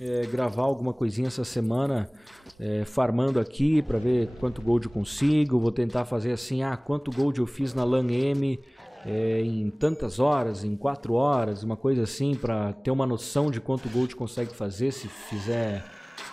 é, gravar alguma coisinha essa semana, é, farmando aqui para ver quanto gold eu consigo. Vou tentar fazer assim, ah, quanto gold eu fiz na LAN M é, em tantas horas, em 4 horas, uma coisa assim, para ter uma noção de quanto gold consegue fazer se fizer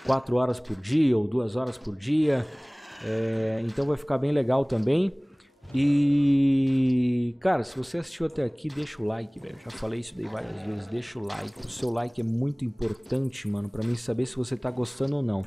4 horas por dia ou 2 horas por dia. É, então vai ficar bem legal também. E cara, se você assistiu até aqui, deixa o like, velho. Já falei isso daí várias vezes. Deixa o like. O seu like é muito importante, mano, para mim saber se você tá gostando ou não.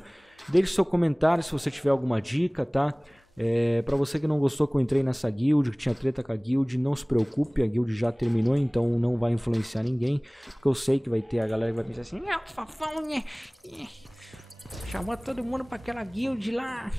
Deixe seu comentário se você tiver alguma dica, tá? É, para você que não gostou que eu entrei nessa guild, que tinha treta com a guild, não se preocupe, a guild já terminou, então não vai influenciar ninguém. Porque eu sei que vai ter a galera que vai pensar assim, não, fafão, né? Chamou todo mundo para aquela guild lá.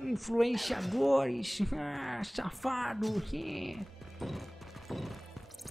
Influenciadores. Ah, safado.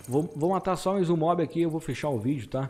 Vou, vou matar só mais um mob aqui eu vou fechar o vídeo, tá?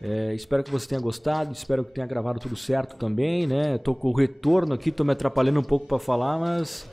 É, espero que você tenha gostado, espero que tenha gravado tudo certo também, né? Tô com o retorno aqui, tô me atrapalhando um pouco para falar, mas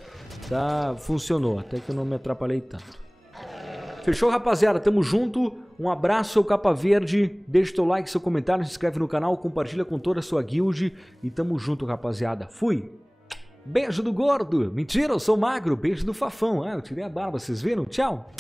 tá, funcionou, até que eu não me atrapalhei tanto. Fechou, rapaziada? Tamo junto. Um abraço, seu Capa Verde. Deixa teu like, seu comentário, se inscreve no canal, compartilha com toda a sua guild. E tamo junto, rapaziada. Fui! Beijo do gordo. Mentira, eu sou magro. Beijo do Fafão. Ah, eu tirei a barba, vocês viram? Tchau.